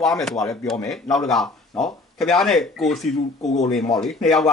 သွားမယ်ဆိုတာလည်းပြောမယ်နောက်တစ်ခါနော်ခင်ဗျားနဲ့ကိုစီလူကိုကိုလင်းပေါ့လေနှစ်ယောက်က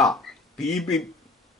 ဘီပြီး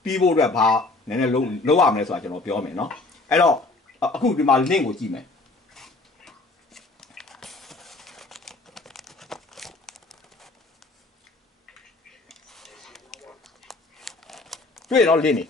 ပြီးဖို့အတွက်ဘာနည်းနည်းလုံးလုံးရမလဲဆိုတာကျွန်တော်ပြောမယ်နော်အဲ့တော့အခုဒီမှာ link ကိုကြည့်မယ်တွေ့တော့ link နေ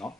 နော်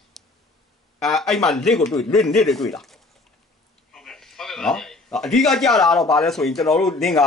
အဲအဲ့မှာ link ကိုတွေ့ link နေတွေတွေ့လားဟုတ်ကဲ့ဟုတ်ကဲ့နော် အဓိကကြတာကတော့ဗာလဲဆိုရင်ကျွန်တော်တို့ link က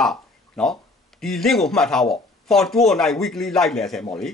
နော်ဒီ link ကိုမှတ်ထားပေါ့ for 209 weekly live lesson ပေါ့လေ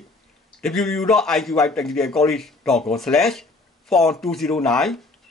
www.iqitechnicalcollege.com/for209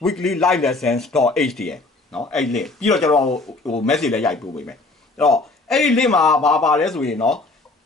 weekly live lessons.htm နော်အဲ့ link ပြီးတော့ကျွန်တော်ဟို message လည်းရိုက်ပို့ပေးမယ်အဲ့တော့အဲ့ဒီ link မှာဘာပါလဲဆိုရင်နော်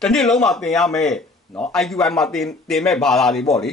တစ်နှစ်လုံးမှာသင်ရမယ်နော် IQI မှာသင်သင်မဲ့ဘာသာတွေပေါ့လေ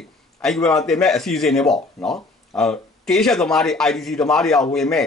IQI မှာသင်မဲ့အစီအစဉ်တွေပေါ့နော်အဲတေးချက်သမားတွေ IDC သမားတွေကဝင်မဲ့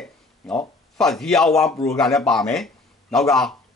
နော် first year 1 program လည်းပါမယ်နောက်က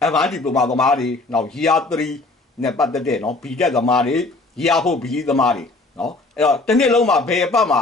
advanced diploma သမားတွေနောက် year 3နဲ့ပတ်သက်တဲ့နော် BTech သမားတွေ year 4 BE သမားတွေနော်အဲ့တော့တစ်နှစ်လုံးမှာဘယ်အပတ်မှာ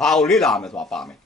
ဘာကိုလေ့လာရမလဲဆိုတာပါမယ်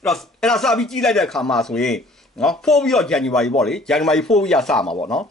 အဲ့တော့အဲ့ဒါစပြီးကြည့်လိုက်တဲ့အခါမှာဆိုရင်နော်4ပြီးတော့ January ပေါ့လေ January 4ပြီးရစမှာပေါ့နော်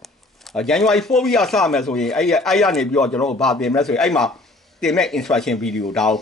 January 4ပြီးရစမယ်ဆိုရင်အဲ့အဲ့ရနေပြီးတော့ကျွန်တော်တို့ဗာတင်မယ်ဆိုရင်အဲ့မှာတင်မဲ့ instruction video ဒါကို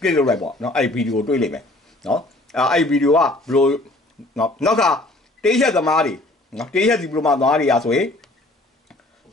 click လုပ်လိုက်ပေါ့နော်အဲ့ဒီ video ကိုတွေ့လိမ့်မယ်နော်အဲ့အဲ့ video ကဘယ်လို နော်နောက်ကတေးရက်သမားတွေနော်တေးရက်ဒီပလိုမာသားတွေရာဆိုရင်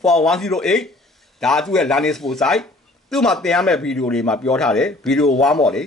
4108ဒါသူ့ရဲ့ learning sport site သူ့မှာသင်ရမယ့်ဗီဒီယိုတွေမှာပြောထားတယ်ဗီဒီယို1ပေါ့လေ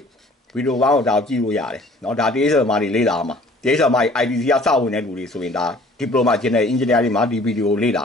ဗီဒီယို1ကိုဒါကြည့်လို့ရတယ်နော်ဒါတေးရက်သမားတွေလေ့လာမှာတေးရက်သမားတွေ IDC ကစဝင်တဲ့လူတွေဆိုရင်ဒါဒီပလိုမာ general engineer တွေမှာဒီဗီဒီယိုလေ့လာ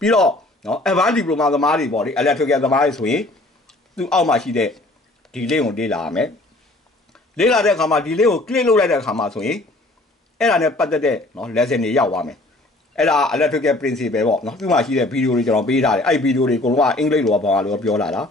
ပြီးတော့နော် advanced diploma သမားတွေပေါ့လေ electrical သမားတွေဆိုရင်သူ့အောက်မှာရှိတဲ့ဒီလေးကိုလေ့လာရမယ်လေ့လာတဲ့အခါမှာဒီလေးကို click လုပ်လိုက်တဲ့အခါမှာဆိုရင် အဲ့ဒါနဲ့ပတ်သက်တဲ့နော် lesson တွေရောက်သွားမယ်အဲ့ဒါ electrical principle ပေါ့နော်သူမှရှိတဲ့ video တွေကျွန်တော်ပေးထားတယ်အဲ့ video တွေအကုန်လုံးကအင်္ဂလိပ်လိုပါဘာလို့ပြောလာတာ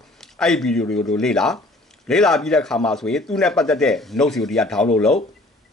အဲ့ video တွေကိုလေ့လာလေ့လာပြီးတဲ့ခါမှာဆိုရင်သူနဲ့ပတ်သက်တဲ့ notes တွေကိုဒီက download လုပ်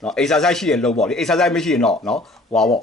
နော် exercise ရှိရင်လုပ်ပေါ့လေ exercise မရှိရင်တော့နော်ဟွာပေါ့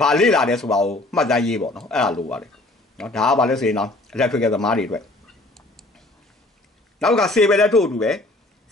ဘာလေ့လာလဲဆိုတာကိုမှတ်သားရေးပေါ့နော်အဲ့ဒါလိုပါတယ်နော်ဒါကဘာလဲဆိုရင်တော့ electrical သမားတွေအတွက်နောက်က save လည်းတို့အတူပဲ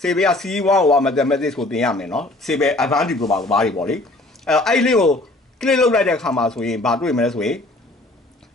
စေဘေက C1 ဟို mathematics ကိုသင်ရမယ်နော်စေဘေ advanced diploma ကိုဘာတွေပေါ့လေအဲအဲ့လေးကို click လုပ်လိုက်တဲ့အခါမှာဆိုရင်ဘာတွေ့မလဲဆိုရင်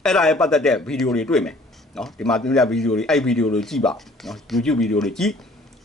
အဲ့ဒါရဲ့ပတ်သက်တဲ့ video တွေတွေ့မယ်နော်ဒီမှာသင်တဲ့ video တွေအဲ့ video တွေကြည့်ပါနော် YouTube video တွေကြည့်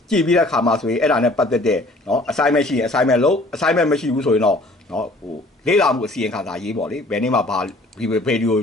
ကြည့်ပြီးတဲ့အခါမှာဆိုရင်အဲ့ဒါနဲ့ပတ်သက်တဲ့နော် assignment ရှိရင် assignment လုပ် assignment မရှိဘူးဆိုရင်တော့နော်ဟိုလေ့လာမှုအစီရင်ခံစာရေးပေါ့လေဘယ်နေ့မှဘာ video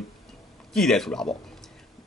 ကြည့်တယ်ဆိုတာပေါ့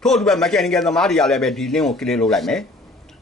ထို့အတူပဲ mechanical သမားတွေကလည်းပဲဒီ link ကို click လုပ်လိုက်မယ်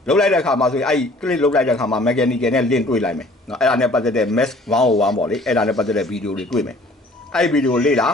လုပ်လိုက်တဲ့အခါမှာဆိုရင်အဲ့ဒီ click လုပ်လိုက်တဲ့အခါမှာ mechanical နဲ့ link တွေ့လိုက်မယ်နော်အဲ့ဒါနဲ့ပတ်သက်တဲ့ mesh 101ပေါ့လေအဲ့ဒါနဲ့ပတ်သက်တဲ့ video တွေတွေ့မယ်အဲ့ဒီ video လေ့လာ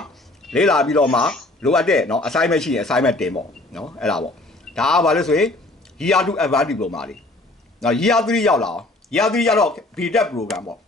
လေ့လာပြီးတော့မှလိုအပ်တဲ့နော် assignment ရှိရင် assignment တင်ပေါ့နော်အဲ့ဒါပေါ့ဒါကဘာလို့ဆိုရင် year 2 advanced diploma လေးနော် year 3ရောက်လာအောင် year 3ရောက်တော့ BTech program ပေါ့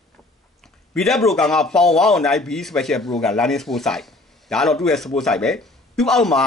BTech program က form 109 B special program learning support site ဒါကတော့သူ့ရဲ့ support site ပဲသူ့အောက်မှာ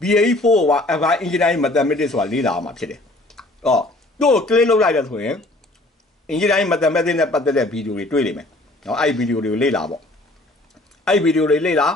BAE 401 advanced engineering mathematics ဆိုတာလေ့လာအောင်မှာဖြစ်တယ် အော်တို့ကလေးလောက်လိုက်ရဆိုရင်အင်ဂျင်တိုင်း mathematics နဲ့ပတ်သက်တဲ့ဗီဒီယိုတွေတွေ့နေမယ်နော်အဲ့ဒီဗီဒီယိုတွေကိုလေ့လာပေါ့အဲ့ဒီဗီဒီယိုတွေလေ့လာ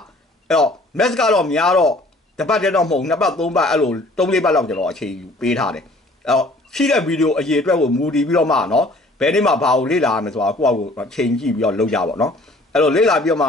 အဲ့တော့ math ကတော့များတော့တပတ်တည်းတော့မဟုတ်နှစ်ပတ်သုံးပတ်အဲ့လိုသုံးလေးပတ်လောက်ကျွန်တော်အချိန်ယူပေးထားတယ်အဲ့တော့ရှိတဲ့ဗီဒီယိုအရေအတွက်ကိုမူတည်ပြီးတော့မှနော်ဘယ်နေ့မှဘာကိုလေ့လာရမလဲဆိုတာကိုယ့်အကိုချိန်ကြည့်ပြီးတော့လုပ်ကြပါတော့အဲ့တော့လေ့လာပြီးတော့မှ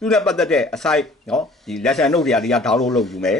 သူ့နဲ့ပတ်သက်တဲ့အစိုက်နော်ဒီ lesson note တွေကဒီက download လုပ်ယူမယ်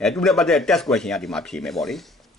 အဲသူ့နဲ့ပတ်သက်တဲ့ test question ကဒီမှာဖြေမယ်ပေါ့လေ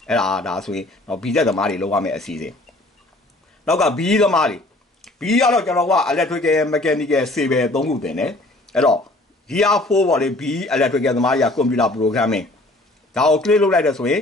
အဲ့ဒါဒါဆိုရင်တော့ဘီတက်သမားတွေလောက်ရမယ့်အစီအစဉ်နောက်ကဘီသမားတွေဘီကတော့ကျွန်တော်က electrical mechanical saver သုံးခုသင်တယ်အဲ့တော့ gear 4ပေါ့လေဘီ electrical သမားတွေက computer programming ဒါကို click လုပ်လိုက်တဲ့ဆိုရင်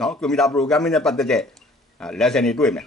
နော် computer programming နဲ့ပတ်သက်တဲ့ lesson တွေတွေ့မယ်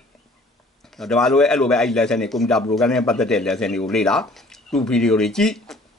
နော်ဒီမှာလိုအဲ့လိုပဲအဲ့ဒီ lesson တွေ computer programming နဲ့ပတ်သက်တဲ့ lesson တွေကိုလေ့လာသူ့ video တွေကြည့်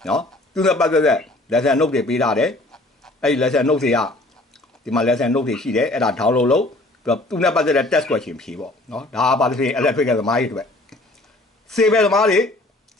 နော်သူ့နဲ့ပတ်သက်တဲ့ lesson note တွေပေးထားတယ်အဲ့ဒီ lesson note တွေက ဒီမှာ lesson note တွေရှိတယ်အဲ့ဒါ download လုပ်ပြီးတော့သူနဲ့ပတ်သက်တဲ့ test question ဖြေပေါ့နော်ဒါကပါလို့ဆိုရင် electrical သမားတွေအတွက် civil သမားတွေ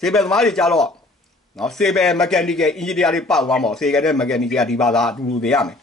civil သမားတွေကြတော့နော် civil mechanical engineer တွေပတ်သွားမှာ civil နဲ့ mechanical ကဒီဘာသာအတူတူသိရမယ်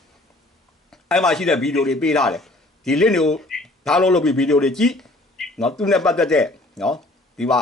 အဲ့မှာရှိတဲ့ဗီဒီယိုတွေပေးထားတယ်ဒီ link တွေကို download လုပ်ပြီးဗီဒီယိုတွေကြည့်နော်သူနဲ့ပတ်သက်တဲ့နော်ဒီပါ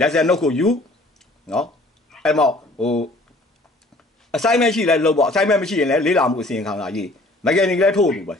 lesson note ကိုယူနော်အဲ့မှာဟို assignment ရှိလဲလုပ်ပေါ့ assignment မရှိရင်လည်းလေ့လာမှုအစီရင်ခံစာရေး မကယ်နီကလည်းထို့လူပဲ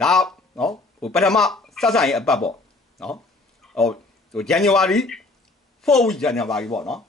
ဒါနော်ဟိုပထမဆက်ဆိုင်ရဲ့အပတ်ပေါ့နော်ဟိုဟိုဇန်နဝါရီ4 week ဇန်နဝါရီပေါ့နော်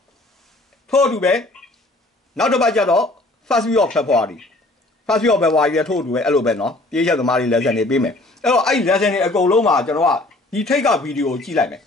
ထို့အတူပဲနောက်တစ်ပတ်ကျတော့ first week of February first week of February ရထို့အတူပဲအဲ့လိုပဲနော်ပြေးချက်သမားတွေ lesson တွေပေးမယ်အဲ့တော့အဲ့ဒီ lesson တွေအကုန်လုံးမှာကျွန်တော်ကဒီထိတ်ကဗီဒီယိုကြည့်လိုက်မယ်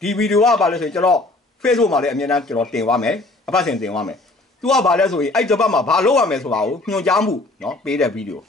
ဒီဗီဒီယိုကဘာလဲဆိုရင်ကျွန်တော် Facebook မှာလည်းအမြဲတမ်းကျွန်တော်တင်သွားမယ်အပတ်စဉ်တင်သွားမယ် तू ကဘာလဲဆိုရင်အဲ့ဒီတစ်ပတ်မှာဘာလုပ်ရမယ်ဆိုတာကိုညွှန်ကြားမှုနော်ပေးတဲ့ဗီဒီယို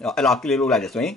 အဲ့တော့အဲ့ဒါ click လုပ်လိုက်တယ်ဆိုရင်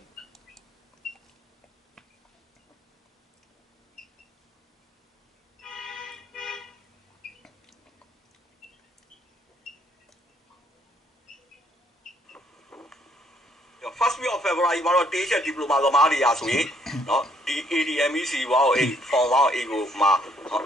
first week of February မှာတော့ day shift diploma သမားတွေရာဆိုရင်เนาะဒီ ADMEC 108 form 108ကိုမှာ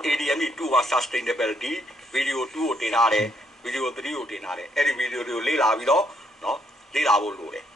ADME 2 sustainability video 2ကိုတင်ထားတယ် video 3ကိုတင်ထားတယ်အဲ့ဒီ video တွေကိုလေ့လာပြီးတော့เนาะလေ့လာဖို့လိုတယ်အဲ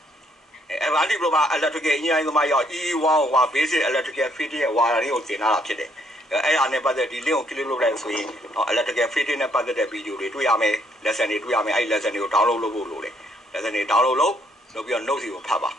advanced diploma electrical engineering သမားရော EE1 ဟို basic electrical fitting ရဲ့ wiring ကိုတင်ထားတာဖြစ်တယ်အဲ့အဲ့အားနဲ့ပတ်သက်ဒီ link ကို click လုပ်လိုက်ဆိုရင် electrical fitting နဲ့ပတ်သက်တဲ့ video တွေတွေ့ရမယ် lesson တွေတွေ့ရမယ်အဲ့ဒီ lesson တွေကို download လုပ်ဖို့လိုတယ် lesson တွေ download လုပ်လုပ်ပြီးတော့ notes တွေကိုဖတ်ပါ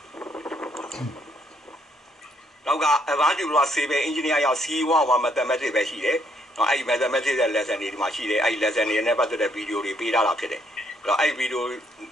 နောက်က advanced diploma civil engineer ရောက် C1 mathematics ပဲရှိတယ်။နော်အဲ့ဒီ mathematics ရဲ့ lesson တွေဒီမှာရှိတယ်။အဲ့ဒီ lesson တွေနဲ့ပတ်သက်တဲ့ video တွေပေးထားတာဖြစ်တယ်။အဲ့တော့အဲ့ဒီ video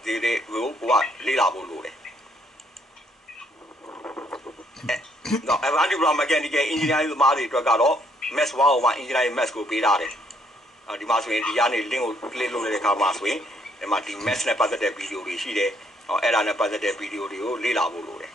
တွေတွေကိုကိုကလေ့လာဖို့လိုတယ်။နော် advanced diploma mechanical engineering သမားတွေအတွက်ကတော့ maths 101 engineering maths ကိုပေးထားတယ်။အော်ဒီမှာဆိုရင်ဒီကနေ link ကို click လုပ်တဲ့အခါမှာဆိုရင်ဒီမှာဒီ maths နဲ့ပတ်သက်တဲ့ video တွေရှိတယ်။နော်အဲ့ဒါနဲ့ပတ်သက်တဲ့ video တွေကိုလေ့လာဖို့လိုတယ်။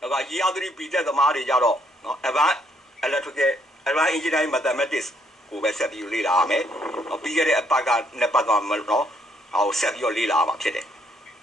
နောက်က year 3 B တက်သမားတွေကြတော့နော် advanced electrical advanced engineering mathematics ကိုပဲဆက်ပြီးလေ့လာရမယ်။နော်ပြီးခဲ့တဲ့အပတ်ကနဲ့ပတ်သွားမှာနော်ဟောဆက်ပြီးတော့လေ့လာရမှာဖြစ်တယ်။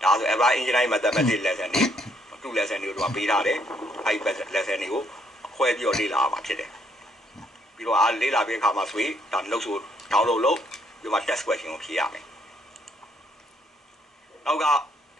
ဒါဆို advanced engineering mathematics lesson တွေတူ lesson တွေကိုတော့ပေးထားတယ်။အဲ့ဒီ lesson တွေကိုခွဲပြီးတော့လေ့လာရမှာဖြစ်တယ်။ပြီးတော့အားလေ့လာပြီးအခါမှာဆိုရင်ဒါလုပ်ဆို download လုပ်ပြီးမှ test question ကိုဖြေရမယ်။နောက်က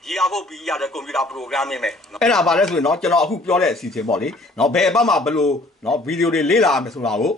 ရေးရဖို့ပြီးရတဲ့ကွန်ပျူတာ programming ပဲအဲ့ဒါပါလဲဆိုရင်เนาะကျွန်တော်အခုပြောတဲ့အစီအစဉ်ပေါ့လေเนาะဘယ်အပတ်မှာဘယ်လိုเนาะဗီဒီယိုတွေလေ့လာရမယ်ဆိုတာကို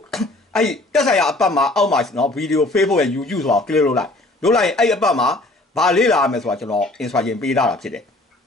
အဲ့တက်ဆိုင်ရာအပတ်မှာအောက်မှာเนาะဗီဒီယို Facebook ရဲ့ YouTube ဆိုတာ click လုပ်လိုက်လုပ်လိုက်ရင်အဲ့အပတ်မှာ ဘာလေ့လာရမယ်ဆိုတာကျွန်တော် instruction ပေးထားတာဖြစ်တယ်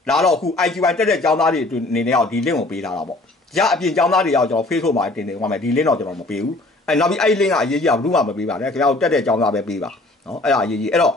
လာတော့အခု IGY တက်တဲ့ကျောင်းသားတွေအနေနဲ့တော့ဒီ link ကိုပေးထားတာပေါ့ကြအပြင်ကျောင်းသားတွေရောက်ကျွန်တော် Facebook မှာတင်တင်ဟောမယ်ဒီ link တော့ကျွန်တော်မပေးဘူးအဲနောက်ပြီးအဲ့ link ကအရေးကြီးတာဘလို့မှမပေးပါနဲ့ခင်ဗျားတို့တက်တဲ့ကျောင်းသားပဲပေးပါနော်အဲ့ဒါအရေးကြီးအဲ့တော့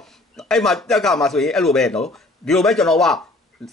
အဲ့မှာတက်ကမှာဆိုရင်အဲ့လိုပဲနော်ဒီလိုပဲကျွန်တော်က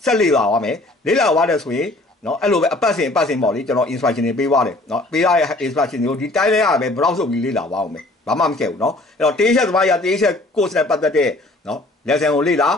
ဆက်လေ့လာရမယ်လေ့လာရတဲ့ဆိုရင်နော်အဲ့လိုပဲအပတ်စဉ်အပတ်စဉ်ပေါ့လေကျွန်တော် instruction တွေပေးပါတယ်နော်ပေးရတဲ့ instruction တွေကိုဒီ time လေးရပဲ browse လုပ်ပြီးလေ့လာပါအောင်မယ်ဘာမှမကျဘူးနော်အဲ့တော့တေးချက်သမားရတေးချက် course နဲ့ပတ်သက်တဲ့နော် လက်ဆန်ကိုလေ့လာ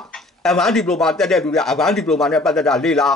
advanced diploma တက်တဲ့လူတွေက advanced diploma နဲ့ပတ်သက်တာလေ့လာ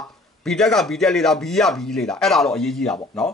BTech က BTech လေ့လာ BE က BE လေ့လာအဲ့ဒါတော့အရေးကြီးတာပေါ့နော်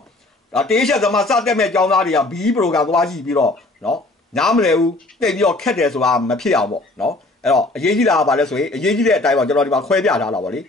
ဒါတေးချက်သမားစတက်မဲ့ကျောင်းသားတွေက BE program သွားကြည့်ပြီးတော့နော်နားမလည်ဘူးတိတ်ပြီးတော့ခက်တယ်ဆိုတာမဖြစ်အောင်ပေါ့နော်အဲ့တော့အရေးကြီးတာကဘာလဲဆိုရင်အရေးကြီးတဲ့အတိုင်းပါကျွန်တော်ဒီမှာခွဲပြထားတာပါဗောလေ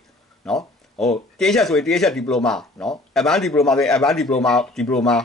နော်ဟိုတေးချက်ဆိုရင်တေးချက် diploma နော် advanced diploma ဆိုရင် advanced diploma diploma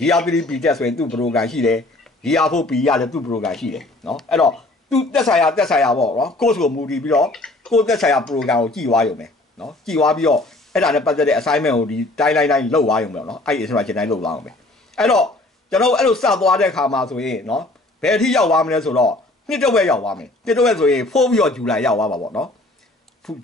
year 3 BTech ဆိုရင်သူ့ program ရှိတယ် year 4 BE ကလည်းသူ့ program ရှိတယ်နော်အဲ့တော့ သူတက်ဆိုင်ရာတက်ဆိုင်ရာပေါ့နော် course ကိုမူတည်ပြီးတော့ကိုတက်ဆိုင်ရာ program ကိုကြည့်သွားရုံပဲနော်ကြည့်သွားပြီးတော့အဲ့ဒါနဲ့ပတ်သက်တဲ့ assignment ကိုဒီ တိုင်းတိုင်းတိုင်းလုပ်သွားရုံပဲနော်အဲ့ဒီ instruction တိုင်းလုပ်သွားအောင်ပဲအဲ့တော့ကျွန်တော်အဲ့လိုစသွားတဲ့ခါမှာဆိုရင်နော်ဘယ်အထိရောက်သွားမလဲဆိုတော့နှစ်တော့ပဲရောက်သွားမယ်နှစ်တော့ပဲဆိုရင်4ပြီးတော့ဇူလိုင်ရောက်သွားပါပေါ့နော်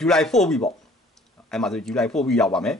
ဇူလိုင်4ပြီးပေါ့အဲ့မှာဆိုဇူလိုင်4ပြီးရောက်ပါမယ်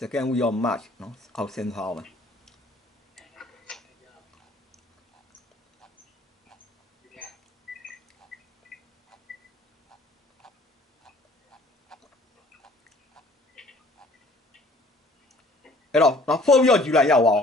second week of march နော်အောက်ဆင်းထားအောင် အဲ့တော့နော်4ပြီးတော့ဇူလိုင်ရောက်သွားအော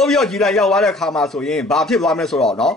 င်4ပြီးတော့ဇူလိုင်ရောက်သွားတဲ့ခါမှာဆိုရင်ဘာဖြစ်သွားမလဲဆိုတော့နော်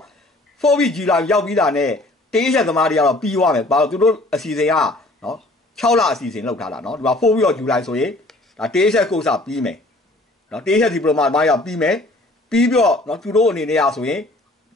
4ပြီးဇူလိုင်ရောက်ပြီးတာနဲ့တေးချက်သမားတွေကတော့ပြီးသွားမယ်ဘာလို့သူတို့အစီအစဉ်ကနော်6လအစီအစဉ်လောက်ထားတာနော်ဒီမှာ4ပြီးတော့ဇူလိုင်ဆိုရင်ဒါတေးချက်ကိုစပြီးမယ်နော်တေးချက်ဒီပလိုမာမာရပြီးမယ်ပြီးပြီးတော့နော်သူတို့အနေနဲ့ရဆိုရင်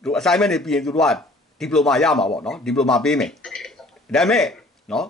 သူ assignment တွေပြီးရင်သူတို့ကဒီပလိုမာရမှာပေါ့နော်ဒီပလိုမာပေးမယ်ဒါပေမဲ့နော်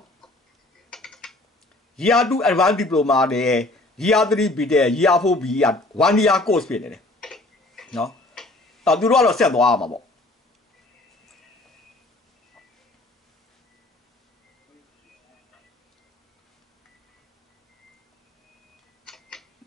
year 2 advanced diploma နဲ့ year 3 B တဲ့ year 4 B က1 year course ဖြစ်နေတယ်နော်အော်သူတို့ကတော့ဆက်သွားရမှာပေါ့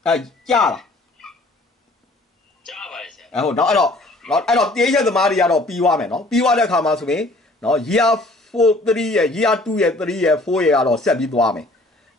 အဲကြာလားကြားပါရဲ့ဆရာအဲဟုတ်နော်အဲ့တော့နော်အဲ့တော့တေးချက်သမားတွေကတော့ပြီးသွားမယ်နော်ပြီးသွားတဲ့အခါမှာဆိုရင်နော် year 4 3ရဲ့ year 2ရဲ့3ရဲ့4ရဲ့ကတော့ဆက်ပြီးသွားမယ်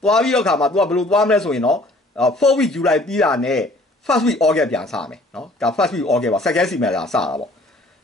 သွားပြီးတော့အခါမှာ तू ကဘယ်လိုသွားမလဲဆိုရင်နော် 4 week July ပြီးတာနဲ့ first week August ပြန်စမယ်နော်ဒါ first week August ပါ second semester စတာပေါ့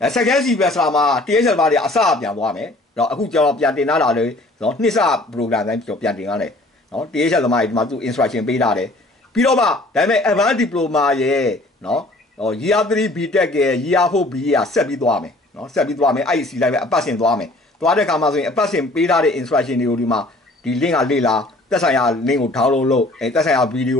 အဲ second semester မှာ THL ဘာတွေအစပြန်သွားမယ်နော်အခုကျွန်တော်ပြန်တင်လာတာလေနော်နှစ်စ program တိုင်းကျွန်တော်ပြန်တင်ရတယ်နော် THL သမားတွေဒီမှာသူ instruction ပေးတာတယ်ပြီးတော့မှဒါပေမဲ့ advanced diploma ရဲ့နော်ဟို year 3 BTech ရဲ့ year 4 B ရဆက်ပြီးသွားမယ်နော်ဆက်ပြီးသွားမယ်အဲ့ဒီစီလိုက်ပဲအပတ်စဉ်သွားမယ်သွားတဲ့အခါမှာဆိုရင်အပတ်စဉ်ပေးထားတဲ့ instruction တွေကိုဒီမှာဒီ link ကလေ့လာ သက်ဆိုင်ရာ link ကို download လုပ်အဲသက်ဆိုင်ရာ video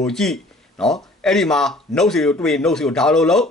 ကိုကြည့်နော်အဲ့ဒီမှာ notes တွေကိုတွေ့ notes တွေကို download လုပ်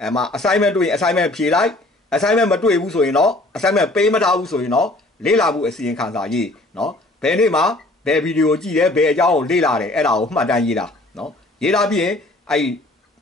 အဲမှာ assignment တွေ့ရင် assignment ဖြေလိုက် assignment မတွေ့ဘူးဆိုရင်တော့ assignment ပေးမထားဘူးဆိုရင်တော့လေ့လာမှုအစီရင်ခံစာရေးနော်ဘယ်နေ့မှာဘယ် video ကြည့်တယ်ဘယ်အကြောင်းကိုလေ့လာတယ်အဲ့ဒါကိုမှတ်တမ်းရေးတာနော်ရေးတာပြီးရင်အဲ့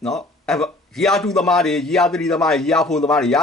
နော် year 2သမားတွေ year 3သမားတွေ year 4သမားတွေက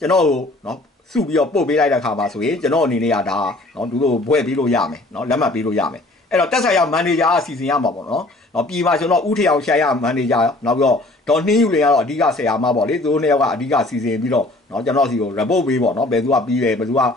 ကျွန်တော်ကိုနော်စုပြီးတော့ပို့ပေးလိုက်တဲ့ခါမှာဆိုရင်ကျွန်တော်အနေနဲ့ကဒါနော်သူတို့ဘွဲ့ပေးလို့ရမယ်နော်လက်မှတ်ပေးလို့ရမယ် အဲ့တော့တက်ဆိုင်ရမန်နေဂျာအစီအစဉ်ရမှာပေါ့နော်။တော့ပြည်ပါကျွန်တော်ဥထေအောင်ရှာရမန်နေဂျာနောက်ပြီးတော့ဒေါ်နှင်းယူလင်ကတော့အဓိကဆရာမပေါ့လေသူတို့နှစ်ယောက်ကအဓိကစီစဉ်ပြီးတော့နော်ကျွန်တော်စီကို report ပေးပေါ့နော်ဘယ်သူကပြီးတယ်ဘယ်သူကဟော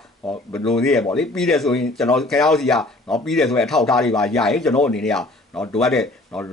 ဘယ်လိုသေးရပေါ့လေပြီးတယ်ဆိုရင်ကျွန်တော်ခင်ဗျားတို့စီကနော်ပြီးတယ်ဆိုရင်အထောက်အထားတွေပါရရင်ကျွန်တော်အနေနဲ့ကနော်လိုအပ်တဲ့နော်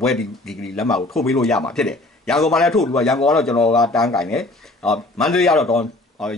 ဘွဲ့ဒီဒီဂရီလက်မှတ်ကိုထုတ်ပေးလို့ရမှာဖြစ်တယ်။ရန်ကုန်မှာလည်းထုတ်လို့ရန်ကုန်ကတော့ကျွန်တော်ကတန်းကင်တယ်။အော်မန္တလေးကတော့တော့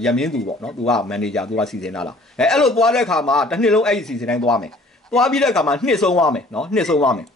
ရမင်းသူပေါ့နော်သူကမန်နေဂျာသူကစီစဉ်တာလားအဲအဲ့လိုသွားတဲ့အခါမှာတစ်နှစ်လုံးအဲ့ဒီစီစဉ်တိုင်းသွားမယ် သွားပြီးတဲ့အခါမှာနှစ်ဆုံးသွားမယ်နော်နှစ်ဆုံးသွားမယ်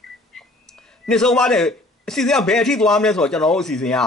နှစ်ဆုံးသွားတဲ့အစီအစဉ်ကဘယ်အထိသွားမလဲဆိုတော့ကျွန်တော်တို့အစီအစဉ်က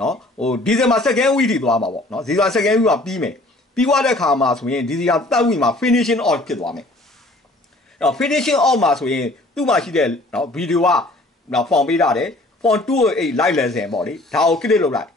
နော်ဟိုဒီဇင်ဘာ second week ထိသွားမှာပေါ့နော်ဒီဇင်ဘာ second week ကပြီးမယ်ပြီးသွားတဲ့အခါမှာဆိုရင်ဒီဇင်ဘာ third week မှာ finishing off ဖြစ်သွားမယ်အဲ့တော့ finishing off မှာဆိုရင်သူ့မှာရှိတဲ့နော်ဗီဒီယိုကနော် form ပေးထားတယ် form 208 live lesson ပေါ့လေဒါကို click လုပ်လိုက်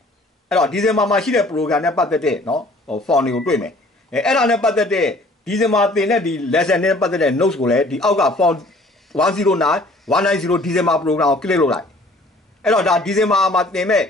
အဲ့တော့ဒီဇင်ဘာမှာရှိတဲ့ program နဲ့ပတ်သက်တဲ့နော်ဟို form တွေကိုတွေ့မယ်အဲအဲ့ဒါနဲ့ပတ်သက်တဲ့ ဒီဇင်ဘာသင်တဲ့ဒီ lesson နဲ့ပတ်သက်တဲ့ notes ကိုလည်းဒီအောက်က form 109 190ဒီဇင်ဘာ program ကို click လုပ်လိုက်အဲ့တော့ဒါဒီဇင်ဘာမှာသင်မဲ့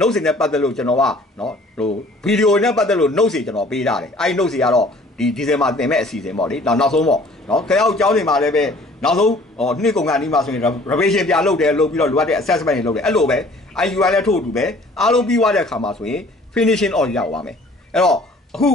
notes တွေနဲ့ပတ်သက်လို့ကျွန်တော်ကနော်ဟိုဗီဒီယိုနဲ့ပတ်သက်လို့ notes တွေကျွန်တော်ပေးထားတယ်အဲ့ဒီ notes တွေကတော့ဒီဒီဇင်ဘာသင်မဲ့အစီအစဉ်ပေါ့လေနောက်နောက်ဆုံးပေါ့နော်ခင်ဗျားတို့ကျောင်းတွေမှာလည်းပဲနောက်ဆုံးဟောနှစ်ကုန်ကနီးမှာဆိုရင် revision ပြလုပ်တယ်လုပ်ပြီးတော့လိုအပ်တဲ့ assessment တွေလုပ်တယ်အဲ့လိုပဲ IUI လည်းထို့အတူပဲအားလုံးပြီးသွားတဲ့အခါမှာဆိုရင် finishing off ရောက်သွားမယ်အဲ့တော့အခု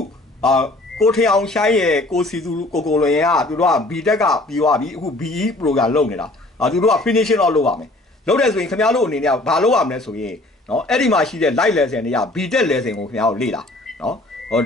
အာ ကိုထင်အောင်ရှိုင်းရဲ့ကိုစီသူကိုကိုလွင်ကသူတို့က B တက်ကပြီးသွားပြီအခု BE program လုပ်နေတာအာသူတို့က finishing off လုပ်ရမယ်လုပ်တယ်ဆိုရင်ခင်ဗျားတို့အနေနဲ့ဘာလုပ်ရမလဲဆိုရင်နော်အဲ့ဒီမှာရှိတဲ့ light lesson တွေက B တက် lesson ကိုခင်ဗျားတို့လေ့လာနော်ဟို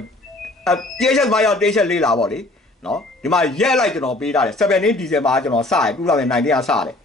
အ THS ဘာရောက် THS လေ့လာပေါ့လေနော်ဒီမှာရက်လိုက်ကျွန်တော်ပေးထားတယ်17 December ကျွန်တော်စရ2019ကစရတယ်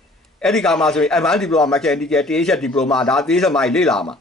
အဲ့ဒီကမှဆိုရင် Advanced Diploma Mechanical THS Diploma ဒါသေးစမိုင်းလေ့လာမှာ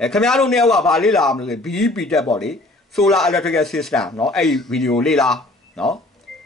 အဲခင်ဗျားတို့နှစ်ယောက်ကဘာလေ့လာမလို့ BEP တက်ပေါ့လေ Solar Electrical System เนาะအဲ့ဒီဗီဒီယိုလေ့လာเนาะ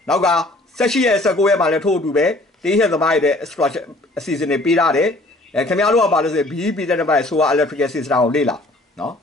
နောက်က16ရက်19ရက်မှာလည်းထို့အတူပဲတေးရက်သမားရဲ့ structure အစီအစဉ်တွေပေးထားတယ်အဲခင်ဗျားတို့ကဘာလို့ဆို BEP တက်တဲ့ဘက် Solar Electrical System ကိုလေ့လာเนาะ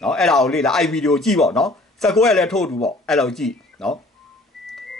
เนาะအဲ့ဒါကိုလေ့လာအဲ့ဗီဒီယိုကြည့်ပေါ့เนาะ19ရက်လည်းထို့အတူပေါ့အဲ့လိုကြည့်เนาะ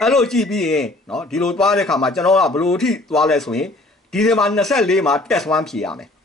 အဲ့လိုကြည့်ပြီးရင်เนาะဒီလိုသွားတဲ့ခါမှာကျွန်တော်ကဘယ်လိုအထိသွားလဲဆိုရင်ဒီဇင်ဘာ24မှာ test 1ဖြေရမယ်အာ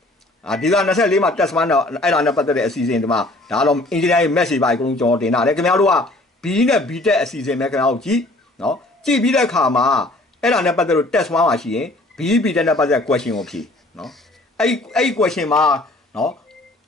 ဒီက24မှာ test 1တော့အဲ့ဒါနဲ့ပတ်သက်တဲ့အစီအစဉ်ဒီမှာဒါတော့ engineering message ပါအကုန်လုံးကျွန်တော်တင်တာလေခင်ဗျားတို့က B နဲ့ B တက်အစီအစဉ်ပဲခင်ဗျားတို့ကြည့်နော်ကြည့်ပြီးတဲ့အခါမှာအဲ့ဒါနဲ့ပတ်သက်လို့ test 1မှာရှိရင် B B တက်နဲ့ပတ်သက် question ကိုဖြေနော်အဲ့အဲ့ question မှာနော်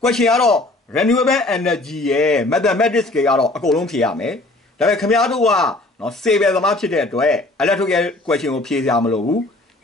question ကတော့ renewable energy ရဲ့ mathematics တွေကတော့အကုန်လုံးဖြေရမယ်ဒါပေမဲ့ခင်ဗျားတို့ကနော် save သမားဖြစ်တဲ့အတွက် electrical question ကိုဖြေစရာမလိုဘူး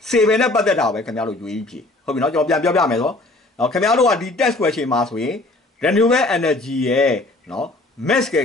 save နဲ့ပတ်သက်တာပဲခင်ဗျားတို့ယူပြီးဖြေဟုတ်ပြီနော်ကျွန်တော်ပြန်ပြောပြမယ်ဆို နော်ခင်ဗျားတို့ကဒီ test question မှာဆိုရင် renewable energy ရဲ့နော် mass က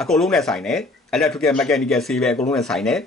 အကုန်လုံးနဲ့ဆိုင်တယ် electrical mechanical civil အကုန်လုံးနဲ့ဆိုင်တယ်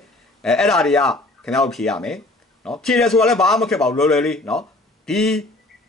အဲအဲ့ဒါတွေကခင်ဗျားတို့ဖြေရမယ်နော်ဖြေတယ်ဆိုတာလည်းဘာမှမခက်ပါဘူးလွယ်လွယ်လေးနော်ဒီ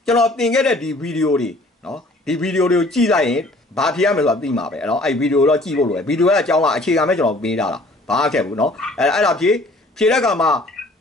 ကျွန်တော်တင်ခဲ့တဲ့ဒီဗီဒီယိုတွေနော်ဒီဗီဒီယိုတွေကိုကြည့်လိုက်ရင်ဘာဖြေရမလဲဆိုတာသိမှာပဲအဲ့တော့အဲ့ဗီဒီယိုတော့ကြည့်ဖို့လိုတယ်ဗီဒီယိုကအကြောင်းကအခြေခံမဲ့ကျွန်တော်ပေးတာလားဘာမှခက်ဘူးနော်အဲ့အဲ့ဒါဖြေဖြေတဲ့အခါမှာ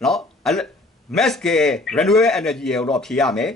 နော် mass က renewable energy ကိုတော့ဖြေရမယ်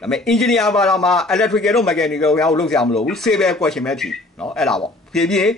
ဒါပေမဲ့ engineer ဘာသာမှာ electrical တို့ mechanical တို့ရောလုပ်စရာမလိုဘူး civil question ပဲဖြေနော်အဲ့ဒါပေါ့ဖြေပြီး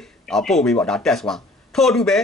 ပို့ပေးပေါ့ဒါ test 1ထို့အတူပဲ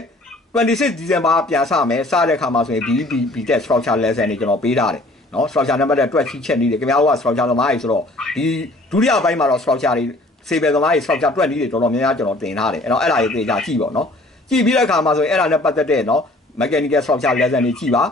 26 December ပြန်စမယ်စတဲ့ခါမှာဆိုရင် BB B test structure lesson တွေကျွန်တော်ပေးထားတယ်နော် structure နံပါတ်တဲ့ track sheet ချက်နည်းတွေခင်ဗျားတို့က structure သမားကြီးဆိုတော့ဒီဒုတိယပိုင်းမှာတော့ structure တွေ civil သမားကြီး structure တွက်နည်းတွေတော်တော်များများကျွန်တော်တင်ထားတယ်အဲ့တော့အဲ့ဒါတွေသေချာကြည့်ပေါ့နော်ကြည့်ပြီးတဲ့ခါမှာဆိုရင်အဲ့ဒါနဲ့ပတ်သက်တဲ့နော် mechanical structure lesson တွေကြည့်ပါ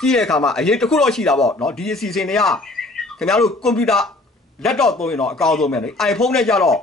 ကြည့်တဲ့အခါမှာအရေးတစ်ခုတော့ရှိတာပေါ့နော်ဒီအစီအစဉ်တွေက ခင်ဗျားတို့ကွန်ပျူတာ laptop သုံးရင်တော့အကောင်းဆုံးပဲလေ iPhone နဲ့ကြတော့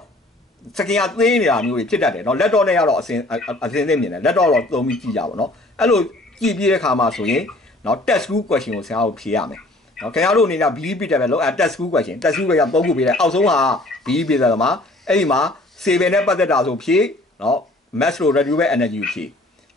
စကင်ကသေးနေတာမျိုးတွေဖြစ်တတ်တယ်เนาะ laptop နဲ့ကတော့အစင်အစင်သိမြင်တယ် laptop တော့သုံးပြီးကြည့်ကြပါเนาะအဲ့လိုကြည့်ပြီးတဲ့အခါမှာဆိုရင်เนาะ test school question ကိုဆရာတို့ဖြေရမယ် နော်ခင်ဗျားတို့အနေနဲ့ BEP တက်ပဲလို့အဲ test school question test school question ပုံခုပေးတယ်အောက်ဆုံးဟာ BEP ဆိုတော့မှာအဲ့ဒီမှာ saving နဲ့ပတ်သက်တာဆိုဖြည့်နော် mass flow renewable energy ကိုဖြည့်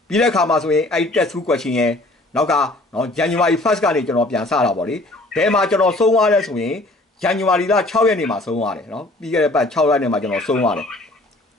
ပြီးတဲ့အခါမှာဆိုရင်အဲ့ test school question ရဲ့နောက်ကနော် January 1st ကနေကျွန်တော်ပြန်စတာပေါ့လေ ဘယ်မှာကျွန်တော်ဆုံးသွားလဲဆိုရင် January လ6ရက်နေ့မှာဆုံးသွားတယ်နော်ပြီးခဲ့တဲ့ပတ်6ရက်နေ့မှာကျွန်တော်ဆုံးသွားတယ်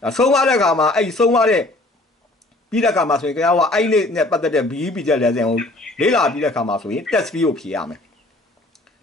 ဒါဆုံးသွားတဲ့အခါမှာအဲ့ဒီဆုံးသွားတဲ့ပြီးတဲ့အခါမှာဆိုရင်ခင်ဗျားကအဲ့ဒီနဲ့ပတ်သက်တဲ့ BEP ချက်လဲစင်ကိုလေးလာပြီးတဲ့အခါမှာဆိုရင် test free ကိုဖြည့်ရမယ်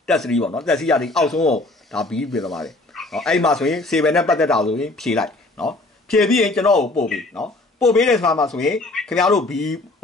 test 3ပေါ့နော် test 3ရတယ်အောက်ဆုံးကိုဒါ B ပြသွားပါတယ်နော်အဲ့မှာဆိုရင် save နဲ့ပတ်သက်တာဆိုရင်ဖြည့်လိုက်နော်ဖြည့်ပြီးရင်ကျွန်တော်ကိုပို့ပြီးနော်ပို့ပေးတဲ့ဆိုတာမှာဆိုရင်ခင်ဗျားတို့ B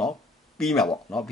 နော်ပြီးမှာပေါ့နော် B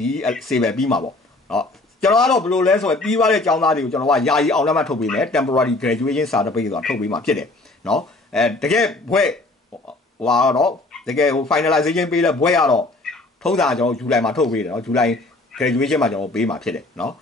save ပြီးမှာပေါ့နော် ကျွန်တော်ကတော့ဘယ်လိုလဲဆိုရင်ပြီးသွားတဲ့ကျောင်းသားတွေကိုကျွန်တော်ကယာယီအောင်လက်မှတ်ထုတ်ပေးမယ် temporary graduation certificate ဆိုတာထုတ်ပေးမှာဖြစ်တယ်နော်အဲတကယ်ဘွဲ့ဟိုဟာတော့တကယ်ဟို finalization ပေးတဲ့ဘွဲ့ရတော့ထုံးစံကျွန်တော်ဇူလိုင်မှာထုတ်ပေးတယ်နော်ဇူလိုင် graduation မှာကျွန်တော်ပေးမှာဖြစ်တယ်နော်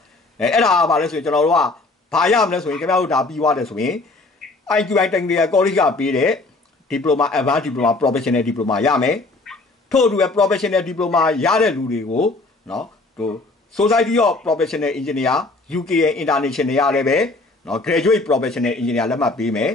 အဲအဲ့ဒါကဘာလဲဆိုရင်ကျွန်တော်တို့ကဘာရမလဲဆိုရင်ခင်ဗျားတို့ဒါပြီးသွားတယ်ဆိုရင် IQI Technical College ကပေးတဲ့ Diploma Advanced Diploma Professional Diploma ရမယ်ထို့အတူပဲ Professional Diploma ရတဲ့လူတွေကိုနော်ဟို Society of Professional Engineer UK International ရလည်းပဲနော် Graduate Professional Engineer လက်မှတ်ပေးမယ်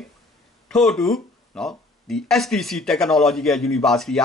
ထို့အတူနော်ဒီ STC Technological University က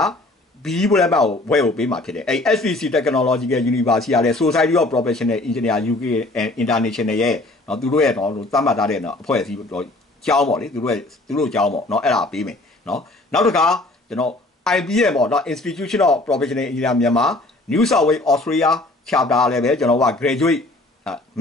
B ဘလက်မှတ်ကိုဘွဲကိုပေးမှာဖြစ်တယ်အဲ့ STC Technological University ကလည်း Society of Professional Engineer UK and International ရဲ့နော်သူတို့ရဲ့တော့သတ်မှတ်ထားတဲ့နော်အဖွဲ့အစည်းတော့ကျောင်းပေါ့လေသူတို့ရဲ့သူတို့ကျောင်းပေါ့နော်အဲ့ဒါပေးမယ်နော်နောက်တစ်ခါကျွန်တော် IBM ပေါ့နော် Institution of Professional Engineer မြန်မာ New South Wales Australia chapter လည်းပဲကျွန်တော်က graduate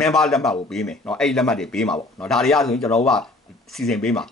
member လက်မှတ်ကိုပေးမယ်เนาะအဲ့ဒီလက်မှတ်တွေပေးမှာပေါ့เนาะဒါတွေကဆိုရင်ကျွန်တော်ကစီစဉ်ပေးမှာ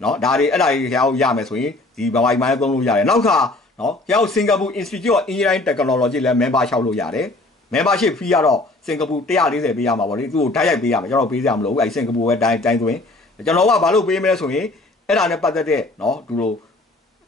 เนาะဒါတွေအဲ့ဒါတွေခရောက်ရမယ်ဆိုရင်ဒီဘဝိုင်မိုင်းသုံးလို့ရတယ်နောက်ခါเนาะခရောက်စင်ကာပူ Institute of Engineering Technology လည်း member လျှောက်လို့ရတယ် membership fee ကတော့စင်ကာပူ140ပေးရမှာပေါ့လေသူ့ကိုတိုက်ရိုက်ပေးရမှာကျွန်တော်ပေးစရာမလိုဘူးအဲ့စင်ကာပူပဲတိုင်းတိုင်းဆိုရင်ကျွန်တော်ကဘာလို့ပေးမလဲဆိုရင်အဲ့ဒါနဲ့ပတ်သက်တဲ့เนาะဒီလို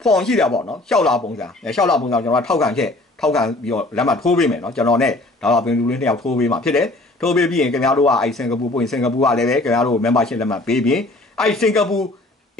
ဖော်ရှိတာပေါ့နော်ရှောက်လာပုံစံရှောက်လာပုံစံကျွန်တော်ကထောက်ခံချက် ထောက်ခံပြီးတော့လက်မှတ်ထိုးပေးမယ်နော်ကျွန်တော်နဲ့ဒါတော့ပင်လူလေးနှစ်ယောက်ထိုးပေးမှာဖြစ်တယ်ထိုးပေးပြီးရင်ခင်ဗျားတို့ကအဲစင်ကာပူပို့ရင်စင်ကာပူကလည်းပဲခင်ဗျားတို့ membership လက်မှတ်ပေးပြီးအဲစင်ကာပူ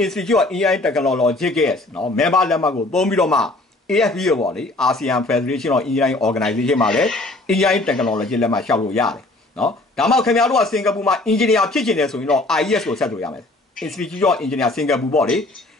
Institute of AI Technology gas နော် member လက်မှတ်ကိုသုံးပြီးတော့မှ AFP ရောပေါ့လေ ASEAN Federation of Engineering Organization မှာလည်း AI Technology လက်မှတ်ရှောက်လို့ရတယ်နော်ဒါမှခင်ဗျားတို့ကစင်ကာပူမှာ engineer ဖြစ်ကျင်တယ်ဆိုရင်တော့ IES ကိုဆက်သွယ်ရမယ် Institute of Engineer စင်ကာပူပေါ့လေ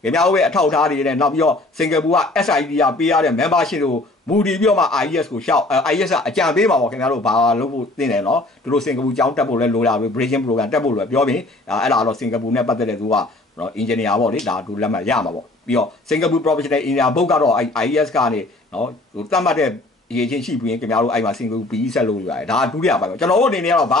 ခင်ဗျားတို့ရဲ့အထောက်အထားတွေနဲ့နောက်ပြီးတော့စင်ကာပူက SID ကပေးရတဲ့ membership ကို မူတည်ပြီးတော့မှ IES ကိုရှောက် IES ကအကြံပေးမှာပေါ့ခင်ဗျားတို့ဘာလုပ်ဖို့သိတယ်နော်သူတို့စင်ကာပူကျောင်းတက်ဖို့လဲလိုတာပဲ bridging program တက်ဖို့လိုပြောပြီးအဲ့ဒါတော့စင်ကာပူနဲ့ပတ်သက်တဲ့သူကနော် engineer ပေါ့လေဒါသူလက်မှတ်ရမှာပေါ့ပြီးတော့စင်ကာပူ professional engineer ဘုတ်ကတော့ IES ကနေနော်ဟိုသတ်မှတ်တဲ့ရေချင်းရှိပြီးရင်ခင်ဗျားတို့အဲ့မှာစင်ကာပူ BE ဆက်လို့ရတယ်ဒါဒုတိယပိုင်းပေါ့ကျွန်တော်တို့အနေနဲ့ကတော့ဘာ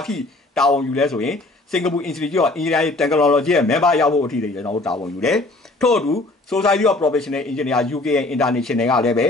အဖြစ်တာဝန်ယူလဲဆိုရင်စင်ကာပူ Institute of Engineering Technology ရဲ့ member ရောက်ဖို့အထိတွေကျွန်တော်တို့တာဝန်ယူတယ်ထို့အတူ Society of Professional Engineer UK ရဲ့ International ကလည်းပဲ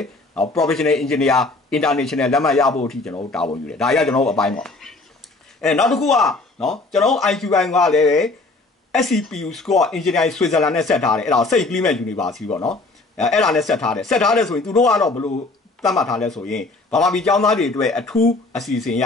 Professional Engineer International လက်မှတ်ရဖို့အထိကျွန်တော်တို့တာဝန်ယူတယ်ဒါရကျွန်တော်တို့အပိုင်းပေါ့အဲနောက်တစ်ခုကနော်ကျွန်တော်တို့ IQI ကလည်း SCPU score engineering Switzerland နဲ့ဆက်ထားတယ်အဲ့ဒါ Saint Clement University ပေါ့နော်အဲအဲ့ဒါနဲ့ဆက်ထားတယ်ဆက်ထားတယ်ဆိုရင်သူတို့ကတော့ဘယ်လိုသတ်မှတ်ထားလဲဆိုရင်ဘာမှမီကျောင်းသားတွေအတွက်အထူးအစီအစဉ်ရ